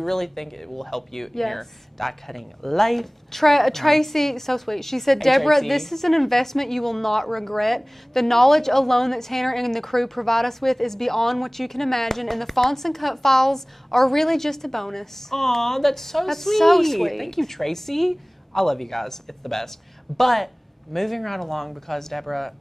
really think it will help you in your die cutting life. Tra- uh, Tracy, so sweet. She said, Hey, Deborah, Tracy. this is an investment you will not regret. The knowledge alone that Tanner and the crew provide us with is beyond what you can imagine, and the fonts and cut files are really just a bonus. Aw, that's so That's sweet. so sweet. Thank you, Tracy. I love you guys. It's the best. But moving right along because Deborah,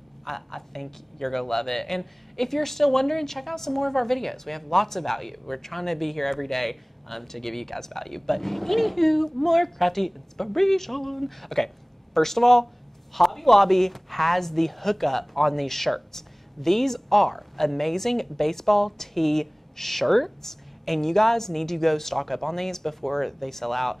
I, I think you're gonna love it. And if you're still wondering, check out some more of our videos. We have lots of value. We're trying to be here every day um, to give you guys value. But anywho, more crafty inspiration. Okay, first of all, Hobby Lobby has the hookup on these shirts. These are amazing baseball tee shirts, and you guys need to go stock up on these before they sell out.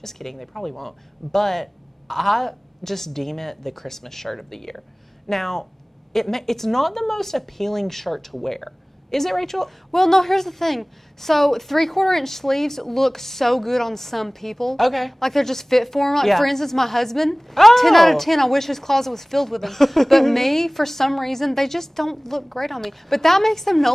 Just kidding, they probably won't. But I just deem it the Christmas shirt of the year. Now, it ma- it's not the most appealing shirt to wear, is it, Rachel? Well, no, here's the thing. So, three quarter inch sleeves look so good on some people. Okay. Like they're just fit for them. Like, Yeah. for instance, my husband, oh. 10 out of 10, I wish his closet was filled with them. but me, for some reason, they just don't look great on me. But that makes them no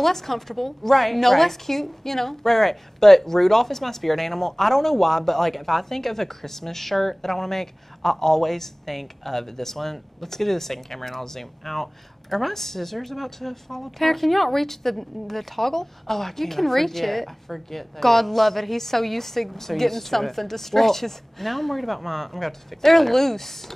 less comfortable. Right, No right. less cute, you know? Right, right. But Rudolph is my spirit animal. I don't know why, but like if I think of a Christmas shirt that I want to make, I always think of this one. Let's go to the second camera and I'll zoom out. Are my scissors about to fall apart? Tanner, can you not reach the the toggle? oh, I you can't. can I reach forget. it. I forget that. God love it. He's so used to so getting used to it. something to Well, stretch his. now I'm worried about my. I'm going to have to fix. it They're loose.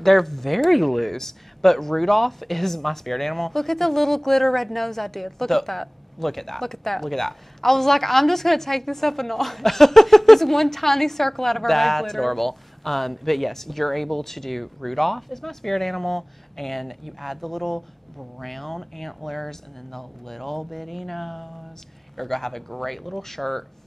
They're very loose. But Rudolph is my spirit animal. Look at the little glitter red nose I did. Look The- at that. Look at that. Look at that. Look at that. I was like, I'm just gonna take this up a notch. this one tiny circle out of our red That's glitter. adorable. Um, but yes, you're able to do Rudolph is my spirit animal, and you add the little brown antlers and then the little bitty nose. You're gonna have a great little shirt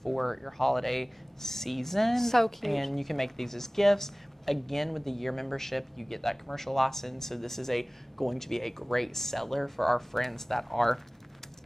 for your holiday season. So cute. And you can make these as gifts. Again, with the year membership, you get that commercial license. So this is a going to be a great seller for our friends that are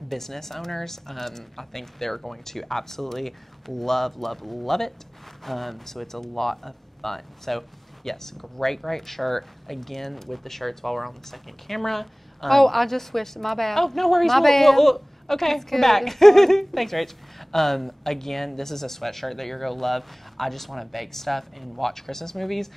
business owners. Um, I think they're going to absolutely love, love, love it. Um, so it's a lot of fun. So yes, great, great shirt. Again, with the shirts while we're on the second camera. Um, oh, I just switched. My bad. Oh, no worries. My We'll- bad. we'll- we'll- okay, we're back. Thanks, Rach. Um, again, this is a sweatshirt that you're going to love. I just want to bake stuff and watch Christmas movies.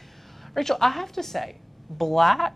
Rachel, I have to say, black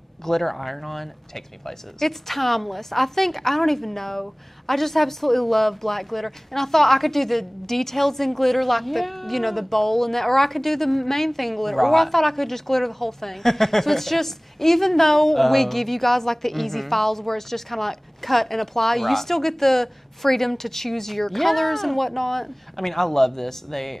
glitter iron on takes me places. It's timeless. I think I don't even know. I just absolutely love black glitter, and I thought I could do the details in glitter, like the you know the bowl and that, or I could do the main thing glitter, or I thought I could just glitter the whole thing. so it's just even though we Uh, give you guys like the easy files where it's just kind of like cut and apply, you still get the freedom to choose your colors and whatnot. I mean, I love this. They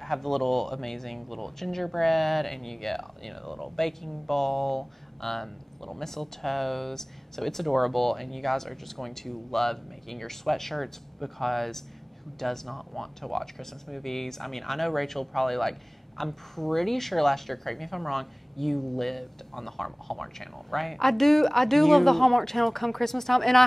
have the little amazing little gingerbread, and you get you know the little baking bowl, um, little mistletoes. So it's adorable, and you guys are just going to love making your sweatshirts because who does not want to watch Christmas movies? I mean, I know Rachel probably like. I'm pretty sure last year, correct me if I'm wrong, you lived on the Hallmark Channel, right? I do. I do love the Hallmark Channel come Christmas time, and I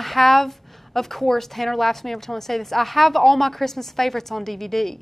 have, of course, Tanner laughs at me every time I say this. I have all my Christmas favorites on DVD,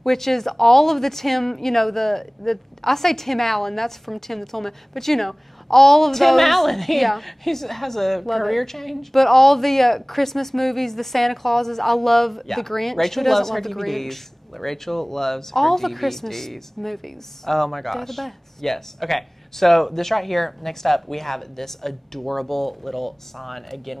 which is all of the Tim. You know the the I say Tim Allen. That's from Tim the Toolman, but you know all of Tim those. Allen, he Yeah. he's, has a Love it. career change. But all the uh, Christmas movies, the Santa Clauses, I love Yeah. the Grinch. Rachel Who doesn't loves her the Grinch? Rachel loves All the DVDs. Christmas movies. Oh my gosh. They're the best. Yes. Okay. So this right here, next up, we have this adorable little sign. Again,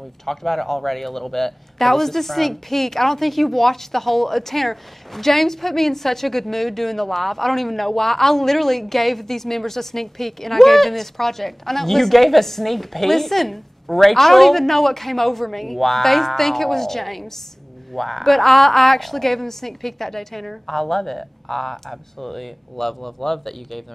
we've talked about it already a little bit. That was the sneak peek. I don't think you watched the whole uh, Tanner. James put me in such a good mood doing the live. I don't even know why. I literally gave these members a sneak peek and I gave them this project. I know. You listen, gave a sneak peek. Listen, Rachel. I don't even know what came over me. Wow. They think it was James, Wow. but I, I actually gave them a sneak peek that day, Tanner. I love it. I absolutely love, love, love that you gave them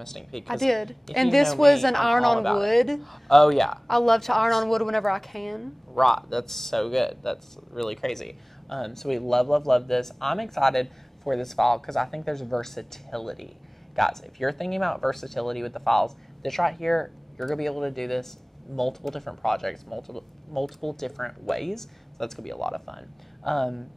a sneak peek. I did, and this was me, an I'm iron on about it. wood. Oh yeah. I love to iron on wood whenever I can. Right. That's so good. That's really crazy. Um, so we love, love, love this. I'm excited for this file because I think there's versatility. Guys, if you're thinking about versatility with the files, this right here, you're gonna be able to do this multiple different projects, multiple multiple different ways. So that's gonna be a lot of fun. Um,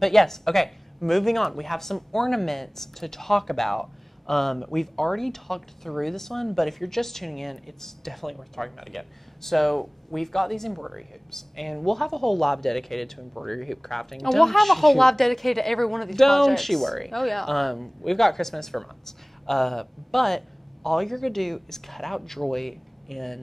but yes, okay, moving on. We have some ornaments to talk about. Um, we've already talked through this one, but if you're just tuning in, it's definitely worth talking about again. So we've got these embroidery hoops, and we'll have a whole live dedicated to embroidery hoop crafting. And we'll have a whole live dedicated to every one of these Don't projects. you worry. Oh yeah. Um, we've got Christmas for months, uh, but all you're gonna do is cut out Joy in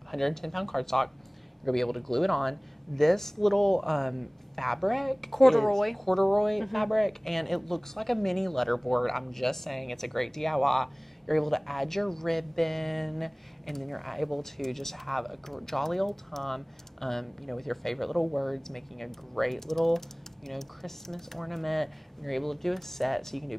110 pound cardstock. You're gonna be able to glue it on. This little um, fabric, Corduroy. corduroy fabric, and it looks like a mini letterboard. I'm just saying, it's a great DIY. You're able to add your ribbon, and then you're able to just have a jolly old time, um, you know, with your favorite little words, making a great little, you know, Christmas ornament. And you're able to do a set, so you can do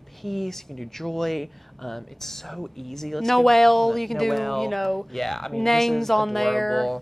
peace, you can do joy. Um, it's so easy. Let's do- Noel, you can do, you know, yeah, I mean, names on there.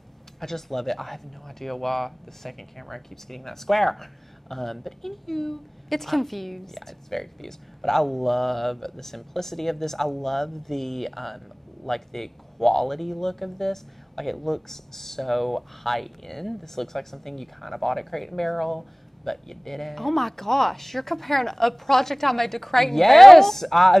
I just love it. I have no idea why the second camera keeps getting that square. Um, but anywho, it's I- confused. yeah, it's very confused. But I love the simplicity of this. I love the um, like the quality look of this. Like it looks so high end. This looks like something you kind of bought at Crate and Barrel, but you didn't. Oh my gosh, you're comparing a project I made to Crate and Barrel? Yes, I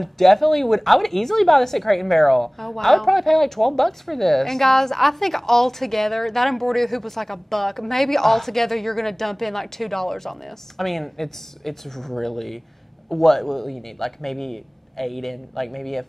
definitely would. I would easily buy this at Crate and Barrel. Oh, wow. I would probably pay like twelve bucks for this. And guys, I think altogether that embroidery hoop was like a buck. Maybe altogether you're gonna dump in like two dollars on this. I mean, it's it's really what what you need. Like maybe eight in, like maybe a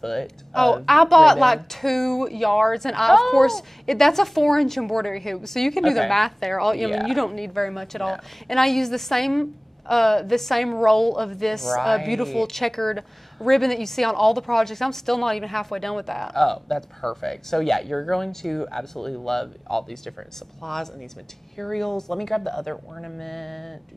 foot. Oh, I bought ribbon. like two yards, and I, of course, Oh. it, that's a four-inch embroidery hoop, so you can do the math there. All, I mean, Yeah. you don't need very much at all. And I use the same, uh, the same roll of this uh, beautiful checkered ribbon that you see on all the projects. I'm still not even halfway done with that. Oh, that's perfect. So yeah, you're going to absolutely love all these different supplies and these materials. Let me grab the other ornament. Do,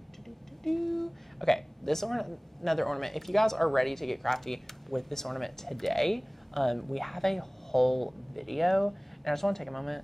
do, do, do, do. Okay, this ornament, another ornament. If you guys are ready to get crafty with this ornament today, um, we have a whole video, and I just want to take a moment.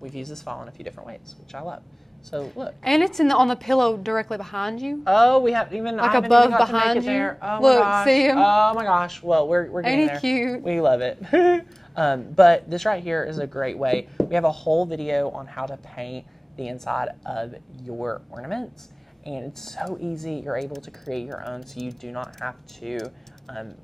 We've used this fall in a few different ways, which I love. So look. And it's in the, on the pillow directly behind you. Oh, we haven't even Like I above even got to make behind you? Oh Look, my gosh. see him? Oh my gosh. Well, we're we're getting Ain't there. he cute? We love it. um, but this right here is a great way. We have a whole video on how to paint the inside of your ornaments. And it's so easy. You're able to create your own, so you do not have to um,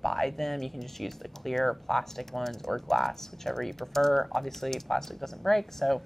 buy them. You can just use the clear plastic ones or glass, whichever you prefer. Obviously, plastic doesn't break, so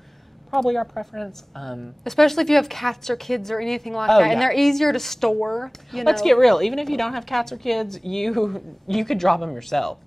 probably our preference. Um, Especially if you have cats or kids or anything like Oh, that, yeah. and they're easier to store. You Let's know. get real. Even if you don't have cats or kids, you you could drop them yourself.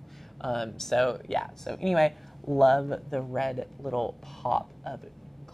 Um, so yeah. So anyway, love the red little pop of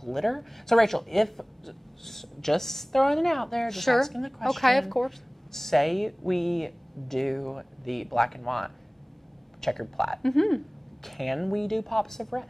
glitter. So Rachel, if just throwing it out there, just Sure. asking the question. Okay, of course. Say we do the black and white checkered plaid. hmm Can we do pops of red?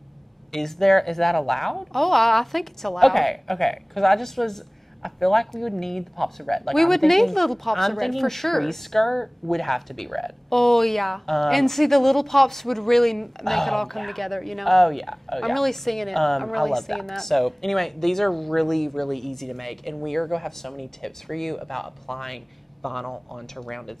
Is there is that allowed? Oh, I, I think it's allowed. Okay, okay. Because I just was, I feel like we would need the pops of red. Like We I'm would need little pops I'm of red, for sure. Tree skirt would have to be red. Oh yeah. Um, and see, the little pops would really make it Oh, all come yeah. together. You know. Oh yeah. Oh yeah. I'm really seeing it. Um, I'm really I love seeing that. So anyway, these are really really easy to make, and we are going to have so many tips for you about applying vinyl onto rounded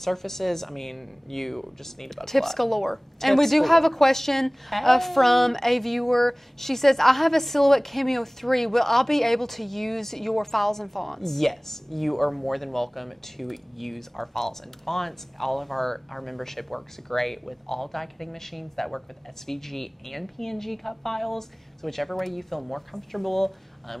surfaces. I mean, you just need a buckle Tips up. galore. and we do galore. have a question uh, from a viewer. She says, I have a Silhouette Cameo 3. Will I be able to use your files and fonts? Yes, you are more than welcome to use our files and fonts. All of our, our membership works great with all die cutting machines that work with SVG and PNG cut files. So, whichever way you feel more comfortable, um,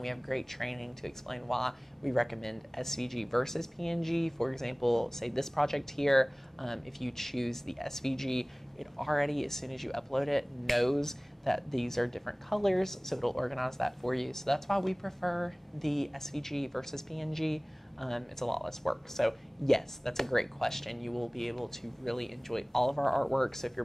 we have great training to explain why we recommend SVG versus PNG. For example, say this project here, um, if you choose the SVG, it already, as soon as you upload it, knows that these are different colors, so it'll organize that for you. So that's why we prefer the SVG versus PNG. Um, it's a lot less work. So yes, that's a great question. You will be able to really enjoy all of our artwork. So if you're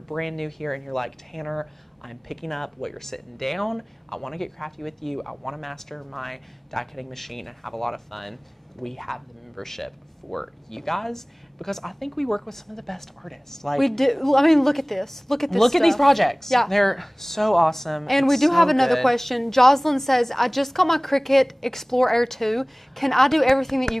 brand new here and you're like Tanner, I'm picking up what you're sitting down. I want to get crafty with you. I want to master my die cutting machine and have a lot of fun. We have the membership for you guys because I think we work with some of the best artists. Like We do. I mean, look at this. Look at this. look at these projects. Yeah. They're so awesome. And we do so have another good. question. Jocelyn says, I just got my Cricut Explore Air 2. Can I do everything that you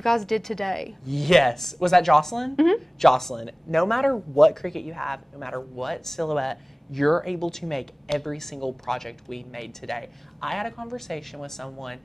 guys did today? Yes. Was that Jocelyn? Mm-hmm. Jocelyn, no matter what Cricut you have, no matter what silhouette, you're able to make every single project we made today. I had a conversation with someone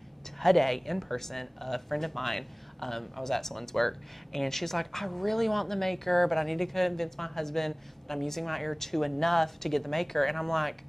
today in person, a friend of mine. Um, I was at someone's work, and she's like, I really want the maker, but I need to convince my husband that I'm using my Air 2 enough to get the maker. And I'm like,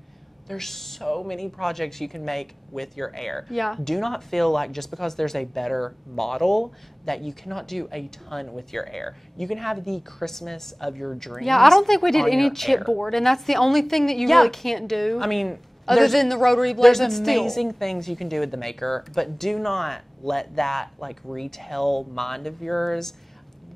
there's so many projects you can make with your Air. Yeah. Do not feel like just because there's a better model that you cannot do a ton with your Air. You can have the Christmas of your dreams. Yeah, I don't think we did any chipboard, and that's the only thing that you Yeah. really can't do. I mean, other than the rotary blades, there's amazing things you can do with the maker, but do not let that like retail mind of yours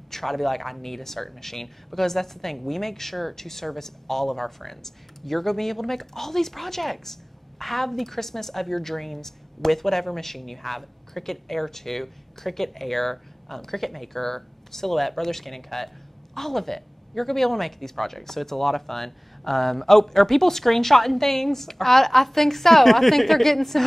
try to be like, I need a certain machine. Because that's the thing, we make sure to service all of our friends. You're gonna be able to make all these projects. Have the Christmas of your dreams with whatever machine you have. Cricut Air 2, Cricut Air, um, Cricut Maker, Silhouette, Brother ScanNCut, all of it. You're gonna be able to make these projects, so it's a lot of fun. Um, oh, are people screenshotting things? I, I think so. I think they're getting some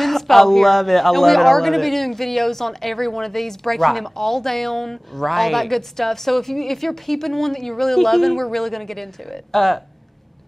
inspo I here. love it. I and love we it. I are going to be doing videos on every one of these, breaking Right. them all down, all that good stuff. So if you if you're peeping one that you're really loving, we're really going to get into it. Uh,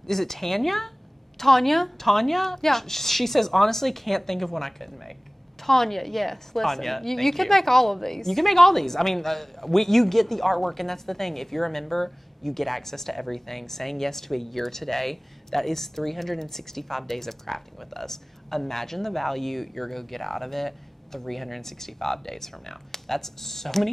is it Tanya? Tanya, Tanya? Yeah. Sh- She says, honestly, can't think of one I couldn't make. Tanya, yes. Listen, Tanya, you, you can you. make all of these. You can make all these. I mean, uh, we, you get the artwork, and that's the thing. If you're a member, you get access to everything. Saying yes to a year today, that is 365 days of crafting with us. Imagine the value you're going to get out of it 365 days from now. That's so many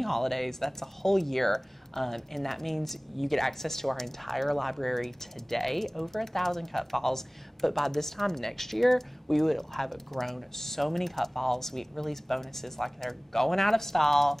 holidays. That's a whole year. Um, and that means you get access to our entire library today, over a thousand cut files. But by this time next year, we will have grown so many cut files. We release bonuses like they're going out of style.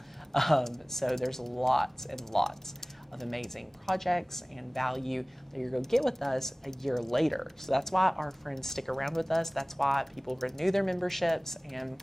Um, so there's lots and lots of amazing projects and value that you're going to get with us a year later. So that's why our friends stick around with us. That's why people renew their memberships and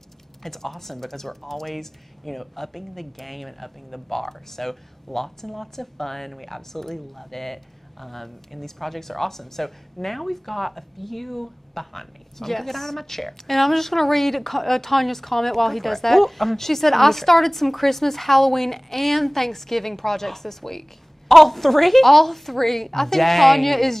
it's awesome because we're always, you know, upping the game and upping the bar. So lots and lots of fun. We absolutely love it. Um, and these projects are awesome. So now we've got a few behind me. So I'm going to get out of my chair. And I'm just going to read uh, Tanya's comment while he does it. that. Ooh, I'm she said, I started some Christmas, Halloween, and Thanksgiving projects this week. All three? All three. I think Dang. Tanya is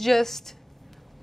just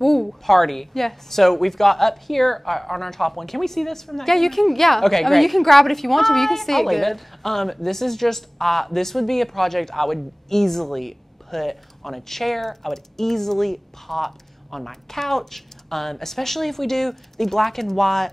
Woo. party. Yes. So we've got up here uh, on our top one. Can we see this from that? Yeah, you can. Yeah. Okay, I mean, great. you can grab it if you want to, but you can see I'll it leave good. Um, this is just, uh, this would be a project I would easily put on a chair. I would easily pop on my couch, um, especially if we do the black and white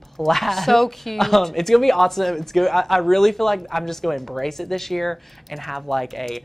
plaid. So cute. Um, it's gonna be awesome. It's good. I, I really feel like I'm just gonna embrace it this year and have like a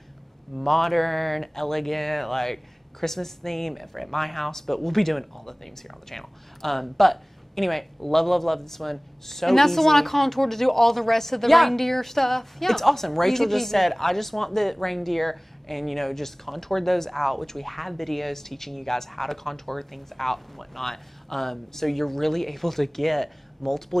modern, elegant, like Christmas theme at my house. But we'll be doing all the themes here on the channel. Um, but anyway, love, love, love this one. So And that's the one I contoured to do all the rest of the Yeah. reindeer stuff. Yeah. It's awesome. Rachel Easy just said, I just want the reindeer and, you know, just contoured those out, which we have videos teaching you guys how to contour things out and whatnot. Um, so you're really able to get multiple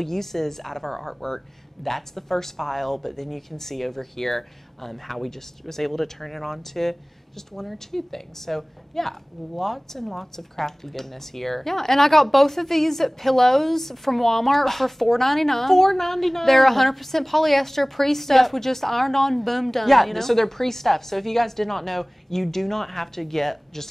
uses out of our artwork. That's the first file, but then you can see over here um, how we just was able to turn it on to just one or two things. So yeah, lots and lots of crafty goodness here. Yeah, and I got both of these pillows from Walmart for four ninety nine. Four ninety nine. They're 100% polyester, pre-stuffed. Yep. We just ironed on, boom, done. Yeah, you know? so they're pre-stuffed. So if you guys did not know, you do not have to get just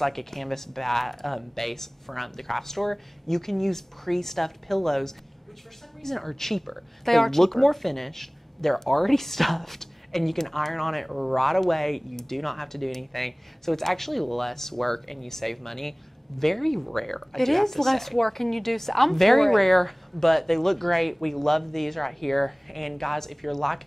like a canvas ba- um, base from the craft store. You can use pre-stuffed pillows, which for some reason are cheaper. They are look cheaper. more finished. They're already stuffed, and you can iron on it right away. You do not have to do anything. So it's actually less work, and you save money. Very rare. I it to less say work, and you do. So I'm very rare, but they look great. We love these right here. And guys, if you're like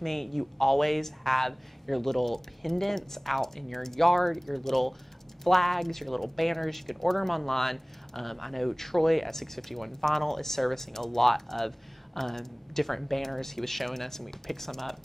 me, you always have your little pendants out in your yard, your little flags, your little banners. You can order them online. Um, I know Troy at 651 Vinyl is servicing a lot of um, different banners. He was showing us, and we picked some up.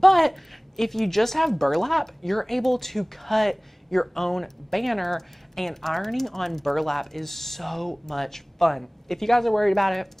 But if you just have burlap, you're able to cut your own banner, and ironing on burlap is so much fun. If you guys are worried about it,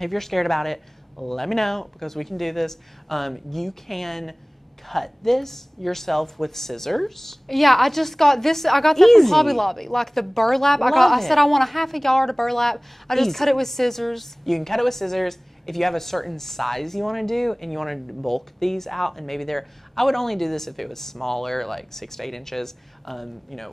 if you're scared about it, let me know because we can do this. Um, you can cut this yourself with scissors. Yeah, I just got this. I got that Easy. from Hobby Lobby, like the burlap. I got. Love I said. I want a half a yard of burlap. I just Easy. cut it with scissors. You can cut it with scissors. If you have a certain size you want to do and you want to bulk these out, and maybe they're, I would only do this if it was smaller, like six to eight inches, um, you know,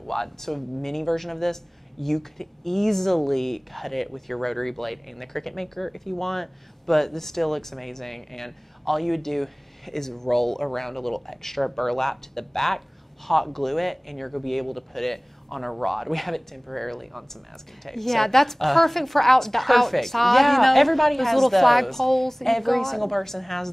wide. So mini version of this, you could easily cut it with your rotary blade and the Cricut Maker if you want, but this still looks amazing. And all you would do is roll around a little extra burlap to the back, hot glue it, and you're gonna be able to put it on a rod. We have it temporarily on some masking tape. Yeah, So, that's uh, perfect for out, perfect. outside. yeah, you know, everybody those has little those. flag poles. Every single person has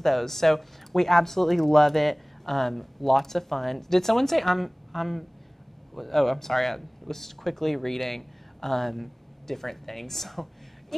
those. So we absolutely love it. Um, lots of fun. Did someone say I'm I'm? Oh, I'm sorry. I was quickly reading um, different things. So,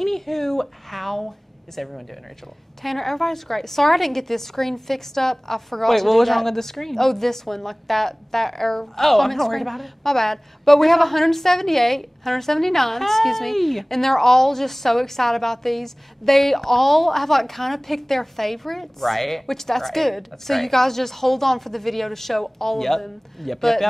anywho, how is everyone doing, Rachel? Tanner, everybody's great. Sorry I didn't get this screen fixed up. I forgot. Wait, what was that. wrong with the screen? Oh, this one, like that, that, or Oh, I'm not worried about it. My bad. But we have 178, 179, excuse me, and they're all just so excited about these. They all have like kind of picked their favorites, Right, Which that's right. good. That's so you guys just hold on for the video to show all Yep. of them. Yep, But yep, yep.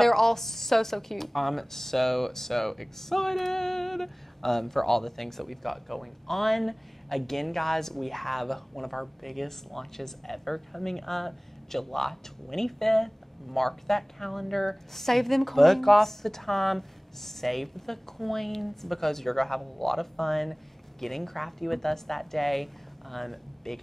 they're all so so cute. I'm so, so excited um, for all the things that we've got going on. Again, guys, we have one of our biggest launches ever coming up July 25th. Mark that calendar. Save them coins. Book off the time. Save the coins because you're going to have a lot of fun getting crafty with us that day. Um, big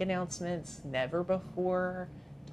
announcements, never before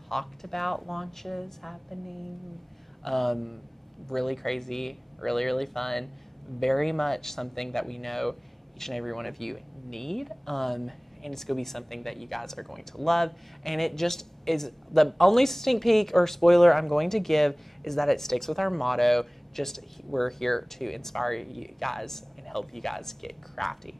talked about launches happening. Um, really crazy, really, really fun. Very much something that we know each and every one of you need. Um, and it's going to be something that you guys are going to love. And it just is the only sneak peek or spoiler I'm going to give is that it sticks with our motto. Just we're here to inspire you guys and help you guys get crafty.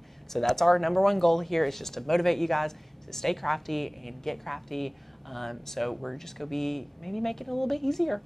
So that's our number one goal here is just to motivate you guys to stay crafty and get crafty. Um, so we're just going to be maybe making it a little bit easier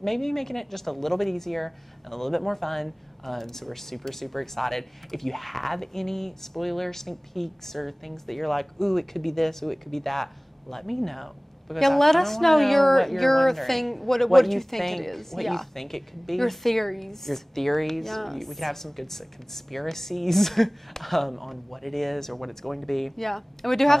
maybe making it just a little bit easier and a little bit more fun. Um, so we're super, super excited. If you have any spoiler sneak peeks or things that you're like, ooh, it could be this, ooh, it could be that, let me know. Yeah, let kinda us wanna know, your what your thing. What what, you think, it is? What yeah. you think it could be? your theories. your theories. We- We, could have some good conspiracies um, on what it is or what it's going to be. yeah, and we do have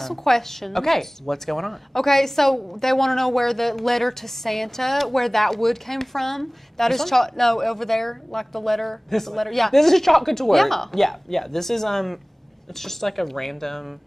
some questions. Um, Okay, what's going on? Okay, so they want to know where the letter to Santa, where that wood came from. That This is cho- no over there, like the letter. This the letter. Yeah. This is chocolate couture. Yeah. Yeah, yeah. This is um, it's just like a random.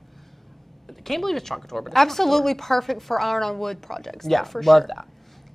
I can't believe it's chocolate but it's Absolutely perfect for iron on wood projects. though, Yeah, for love sure. that.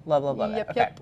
Love, love, love Yep, it. Okay. yep.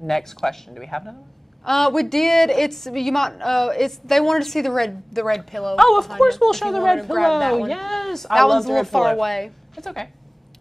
Next question. Do we have another one? Uh, we did. It's you might. Uh, it's they wanted to see the red the red pillow. Oh, of course we'll show the red grab That pillow. one. Yes, that I love one's a little far pillow. away. It's okay.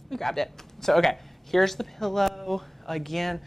We grabbed it. So okay, here's the pillow again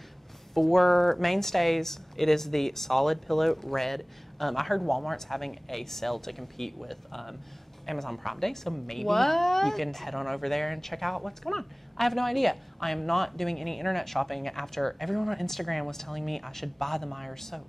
for mainstays. It is the solid pillow red. Um, I heard Walmart's having a sale to compete with um, Amazon Prime Day, so maybe you can head on over there and check out what's going on. I have no idea. I am not doing any internet shopping after everyone on Instagram was telling me I should buy the Myers soap,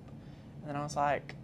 and then I was like,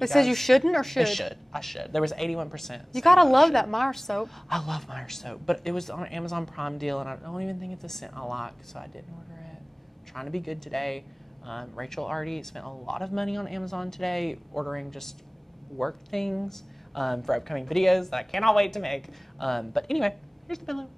It says you shouldn't or should? I should. I should. There was 81%. You gotta love that Meyer soap. I love Myers soap, but it was on an Amazon Prime deal, and I don't even think it's a scent I like, so I didn't order it. trying to be good today. Um, Rachel already spent a lot of money on Amazon today, ordering just work things um, for upcoming videos that I cannot wait to make. Um, but anyway, here's the pillow.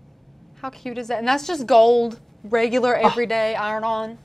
How cute is that? And that's just gold, regular, everyday iron on,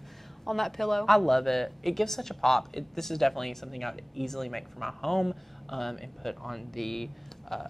on that pillow. I love it. It gives such a pop. It, this is definitely something I'd easily make for my home um, and put on the uh,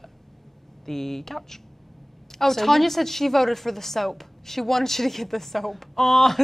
the couch. oh, so Tanya yeah. said she voted for the soap. She wanted you to get the soap. Oh,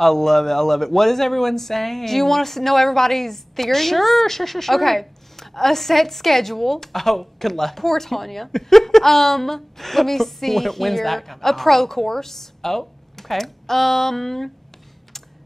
I love it. I love it. What is everyone saying? Do you want to know everybody's theories? Sure, sure, sure, sure. Okay. A set schedule. Oh, good luck. Poor Tanya. um, let me see When- when's here. that coming? A pro course. Oh, okay. Um,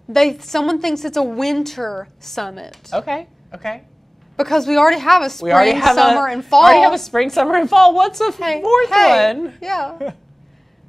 they someone thinks it's a winter summit Okay, okay. because we already have a spring, We already have summer, a, and fall. We already have a spring, summer, and fall. What's a Hey, fourth hey, one? Yeah.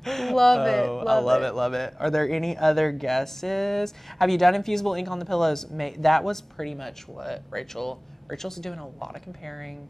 Love it. Oh, Love I love it. love it. Are there any other guesses? Have you done infusible ink on the pillows? May, that was pretty much what Rachel. Rachel's doing a lot of comparing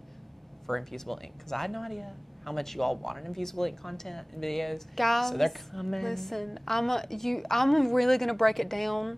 for infusible ink because I had no idea how much you all wanted infusible ink content and videos. Guys, so they're coming. Listen, I'm a, you. I'm really gonna break it down.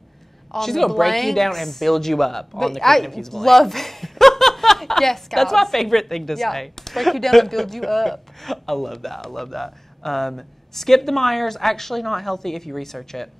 On She's gonna break you down and build you up on the I infusible love ink. it. yes, guys. That's my favorite thing to Yeah, say. break you down and build you up. I love that. I love that. Um, skip the Meyer's. Actually, not healthy if you research it.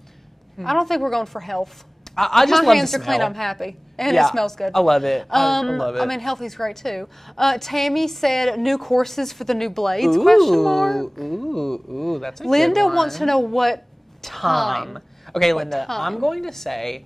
I don't think we're going for health. I, I just my hands are clean. I'm happy, and Yeah, it smells good. I love it. I- Um, I love it. I mean, healthy's great too. Uh, Tammy said new courses for the new blades? Question mark. Ooh, ooh, that's a good Linda wants to know what time. time. Okay, Linda, time? I'm going to say,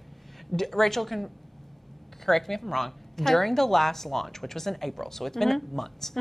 d- Rachel can correct me if I'm wrong. During the last launch, which was in April, so it's been Mm-hmm. months,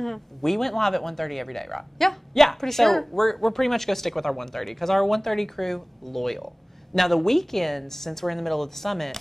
we went live at 1:30 every day, right? Yeah. Yeah, Pretty so sure. we're we're pretty much gonna stick with our 1:30 because our 1:30 crew loyal. Now the weekends, since we're in the middle of the summit,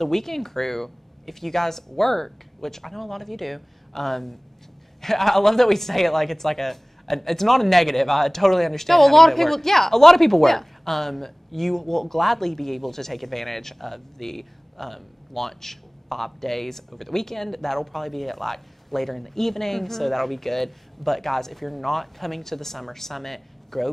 the weekend crew, if you guys work, which I know a lot of you do, um, I love that we say it like it's like a, a it's not a negative. I totally understand. No, a lot of people- work. yeah. a lot of people work. Yeah. Um, you will gladly be able to take advantage of the um, launch five days over the weekend. That'll probably be at like later in the evening, Mm-hmm. so that'll be good. But guys, if you're not coming to the summer summit, go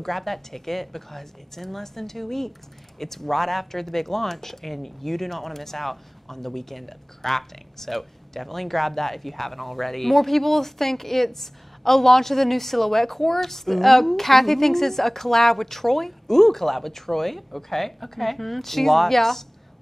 grab that ticket because it's in less than two weeks. It's right after the big launch, and you do not want to miss out on the weekend of crafting. So definitely grab that if you haven't already. More people think it's a launch of the new silhouette course. Uh, Kathy thinks it's a collab with Troy. Ooh, collab with Troy. Okay, okay. Mm-hmm. She's- lots, yeah.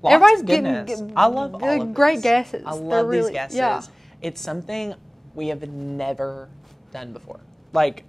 lots Everybody's of getting goodness. g- I love all of great this. guesses. I They're love really- these guesses. yeah. It's something we have never done before. Like,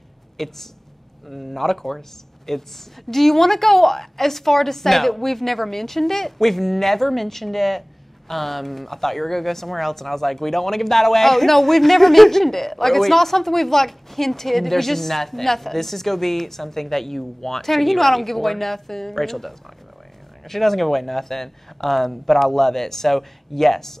it's not a course. It's Do you want to go as far to say No. that we've never mentioned it? we've never mentioned it. Um, I thought you were gonna go somewhere else, and I was like, we don't want to give that away. Oh no, we've never mentioned it. Like it's Wait. not something we've like hinted. There's we just nothing. Nothing. This is gonna be something that you want. Tanner, to you know I don't give away nothing. Rachel does not give away anything. She doesn't give away nothing, um, but I love it. So yes,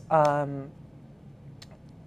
um,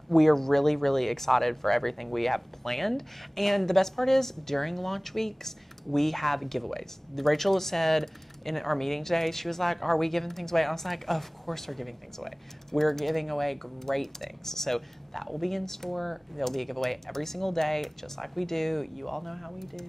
we are really, really excited for everything we have planned. And the best part is during launch weeks, we have giveaways. Rachel said in our meeting today, she was like, Are we giving things away? I was like, Of course we're giving things away. We're giving away great things. So that will be in store. There'll be a giveaway every single day, just like we do. You all know how we do.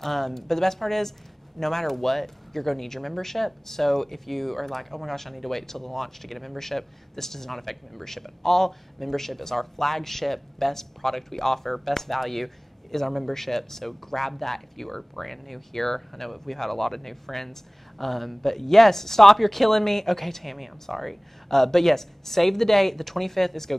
Um, but the best part is, no matter what, you're going to need your membership. So if you are like, oh my gosh, I need to wait till the launch to get a membership, this does not affect membership at all. Membership is our flagship, best product we offer, best value is our membership. So grab that if you are brand new here. I know we've had a lot of new friends. Um, but yes, stop, you're killing me. Okay, Tammy, I'm sorry. Uh, but yes, save the day. The 25th is go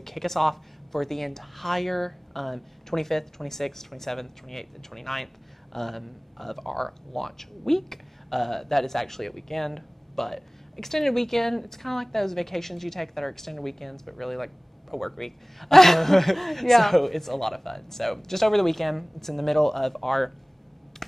kick us off for the entire um, 25th, 26th, 27th, 28th, and 29th um, of our launch week. Uh, that is actually a weekend, but extended weekend, it's kind of like those vacations you take that are extended weekends, but really like a work week. Yeah. So it's a lot of fun. So just over the weekend, it's in the middle of our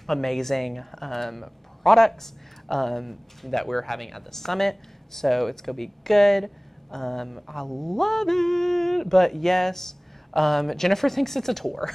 amazing um, products um, that we're having at the summit. So it's gonna be good. Um, I love it. But yes, um, Jennifer thinks it's a tour.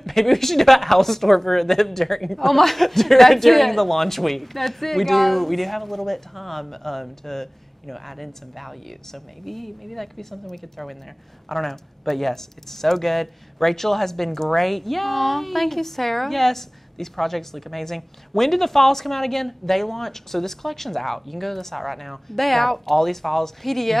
Maybe we should do a house tour for them during Oh my- during, during the launch week. That's it, We do we do have a little bit of time um, to you know add in some value. So maybe maybe that could be something we could throw in there. I don't know, but yes, it's so good. Rachel has been great. Yay! Thank you, Sarah. Yes, these projects look amazing. When do the files come out again? They launch. So this collection's out. You can go to the site right now. They grab out. All these files. PDF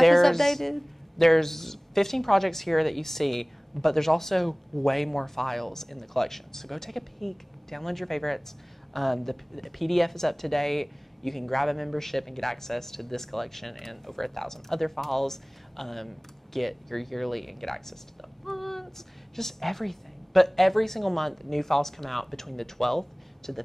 There's- is updated. There's 15 projects here that you see, but there's also way more files in the collection. So go take a peek, download your favorites. Um, the, the PDF is up to date. You can grab a membership and get access to this collection and over a thousand other files. Um, get your yearly and get access to the months, just everything. But every single month, new files come out between the 12th to the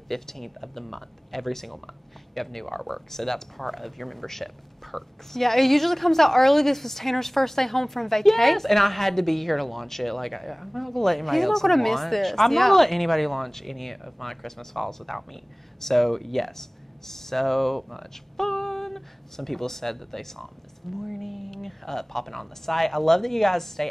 15th of the month. Every single month, you have new artwork. So that's part of your membership perks. Yeah, it usually comes out early. This was Tanner's first day home from vacation. Yes, and I had to be here to launch it. Like, I, I'm not gonna let anybody He's not gonna miss launch. this, I'm not gonna let anybody launch any of my Christmas files without me. So yes, so much fun. Some people said that they saw him this morning, uh, popping on the site. I love that you guys stay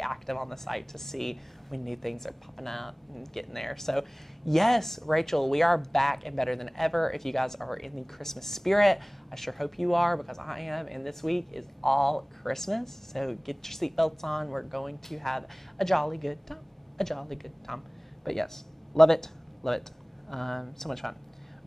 active on the site to see when new things are popping up and getting there. So yes, Rachel, we are back and better than ever. If you guys are in the Christmas spirit, I sure hope you are because I am. And this week is all Christmas. So get your seatbelts on. We're going to have a jolly good time. A jolly good time. But yes, love it. Love it. Um, so much fun.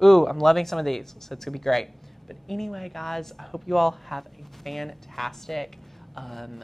Ooh, I'm loving some of these. So it's going to be great. But anyway, guys, I hope you all have a fantastic um,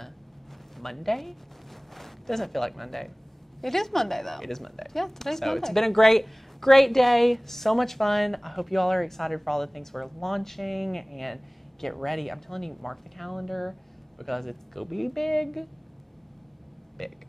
Monday. Doesn't feel like Monday. It is Monday though. It is Monday. Yeah, today's so Monday. it's been a great, great day. So much fun. I hope you all are excited for all the things we're launching and get ready. I'm telling you, mark the calendar because it's gonna be big, big.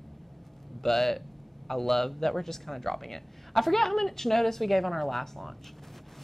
But I love that we're just kind of dropping it. I forget how much notice we gave on our last launch.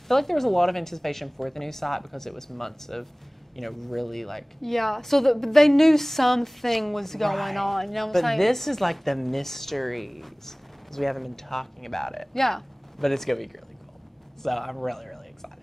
I feel like there was a lot of anticipation for the new site because it was months of, you know, really like Yeah, so the, they knew something was going Right. on. You know what But I'm saying? this is like the mysteries because we haven't been talking about it. yeah. But it's gonna be really cool. So I'm really, really excited.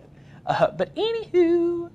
Uh, but anywho,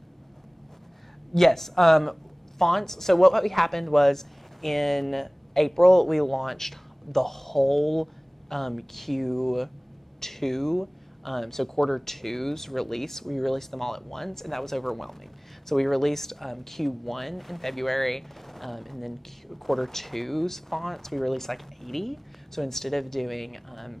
yes, um, fonts. So what, what happened was in April we launched the whole um, Q2. Um, so quarter two's release, we released them all at once, and that was overwhelming. So we released um, Q1 in February, um, and then Q- quarter two's fonts, we released like 80. So instead of doing um,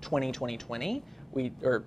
20, 20, 20, we, or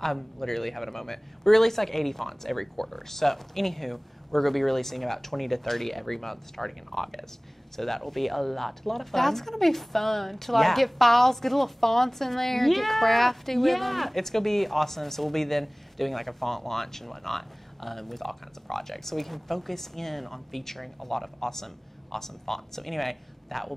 I'm literally having a moment. We release like 80 fonts every quarter. So, anywho, we're going to be releasing about 20 to 30 every month starting in August. So that will be a lot, a lot of fun. That's gonna be fun to like Yeah. get files, get a little fonts in there, get crafty with yeah. them. It's gonna be awesome. So we'll be then doing like a font launch and whatnot um, with all kinds of projects. So we can focus in on featuring a lot of awesome, awesome fonts. So anyway, that will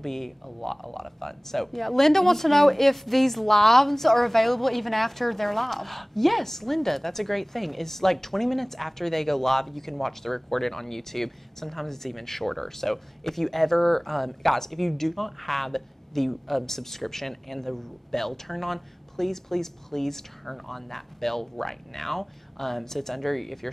be a lot, a lot of fun. So Yeah, Linda wants to know if these lives are available even after they're live. Yes, Linda, that's a great thing. It's like 20 minutes after they go live, you can watch the recorded on YouTube. Sometimes it's even shorter. So if you ever, um, guys, if you do not have the um, subscription and the bell turned on, please, please, please turn on that bell right now. Um, so it's under, if you're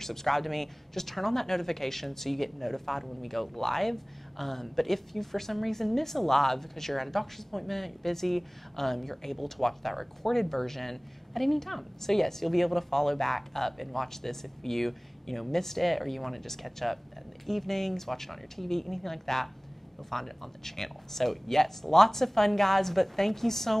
subscribed to me, just turn on that notification so you get notified when we go live. Um, but if you, for some reason, miss a live because you're at a doctor's appointment, you're busy, um, you're able to watch that recorded version at any time. So yes, you'll be able to follow back up and watch this if you, you know, missed it or you want to just catch up in the evenings, watch it on your TV, anything like that. You'll find it on the channel. So yes, lots of fun, guys. But thank you so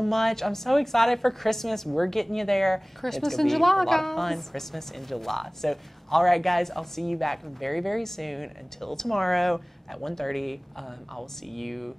much. I'm so excited for Christmas. We're getting you there. Christmas in July, a lot of fun. guys. Christmas in July. So, all right, guys, I'll see you back very, very soon. Until tomorrow at 1.30, um, I will see you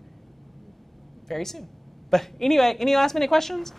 very soon. But anyway, any last minute questions?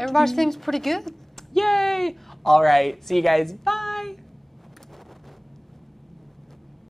Everybody seems pretty good. Yay! All right, see you guys. Bye.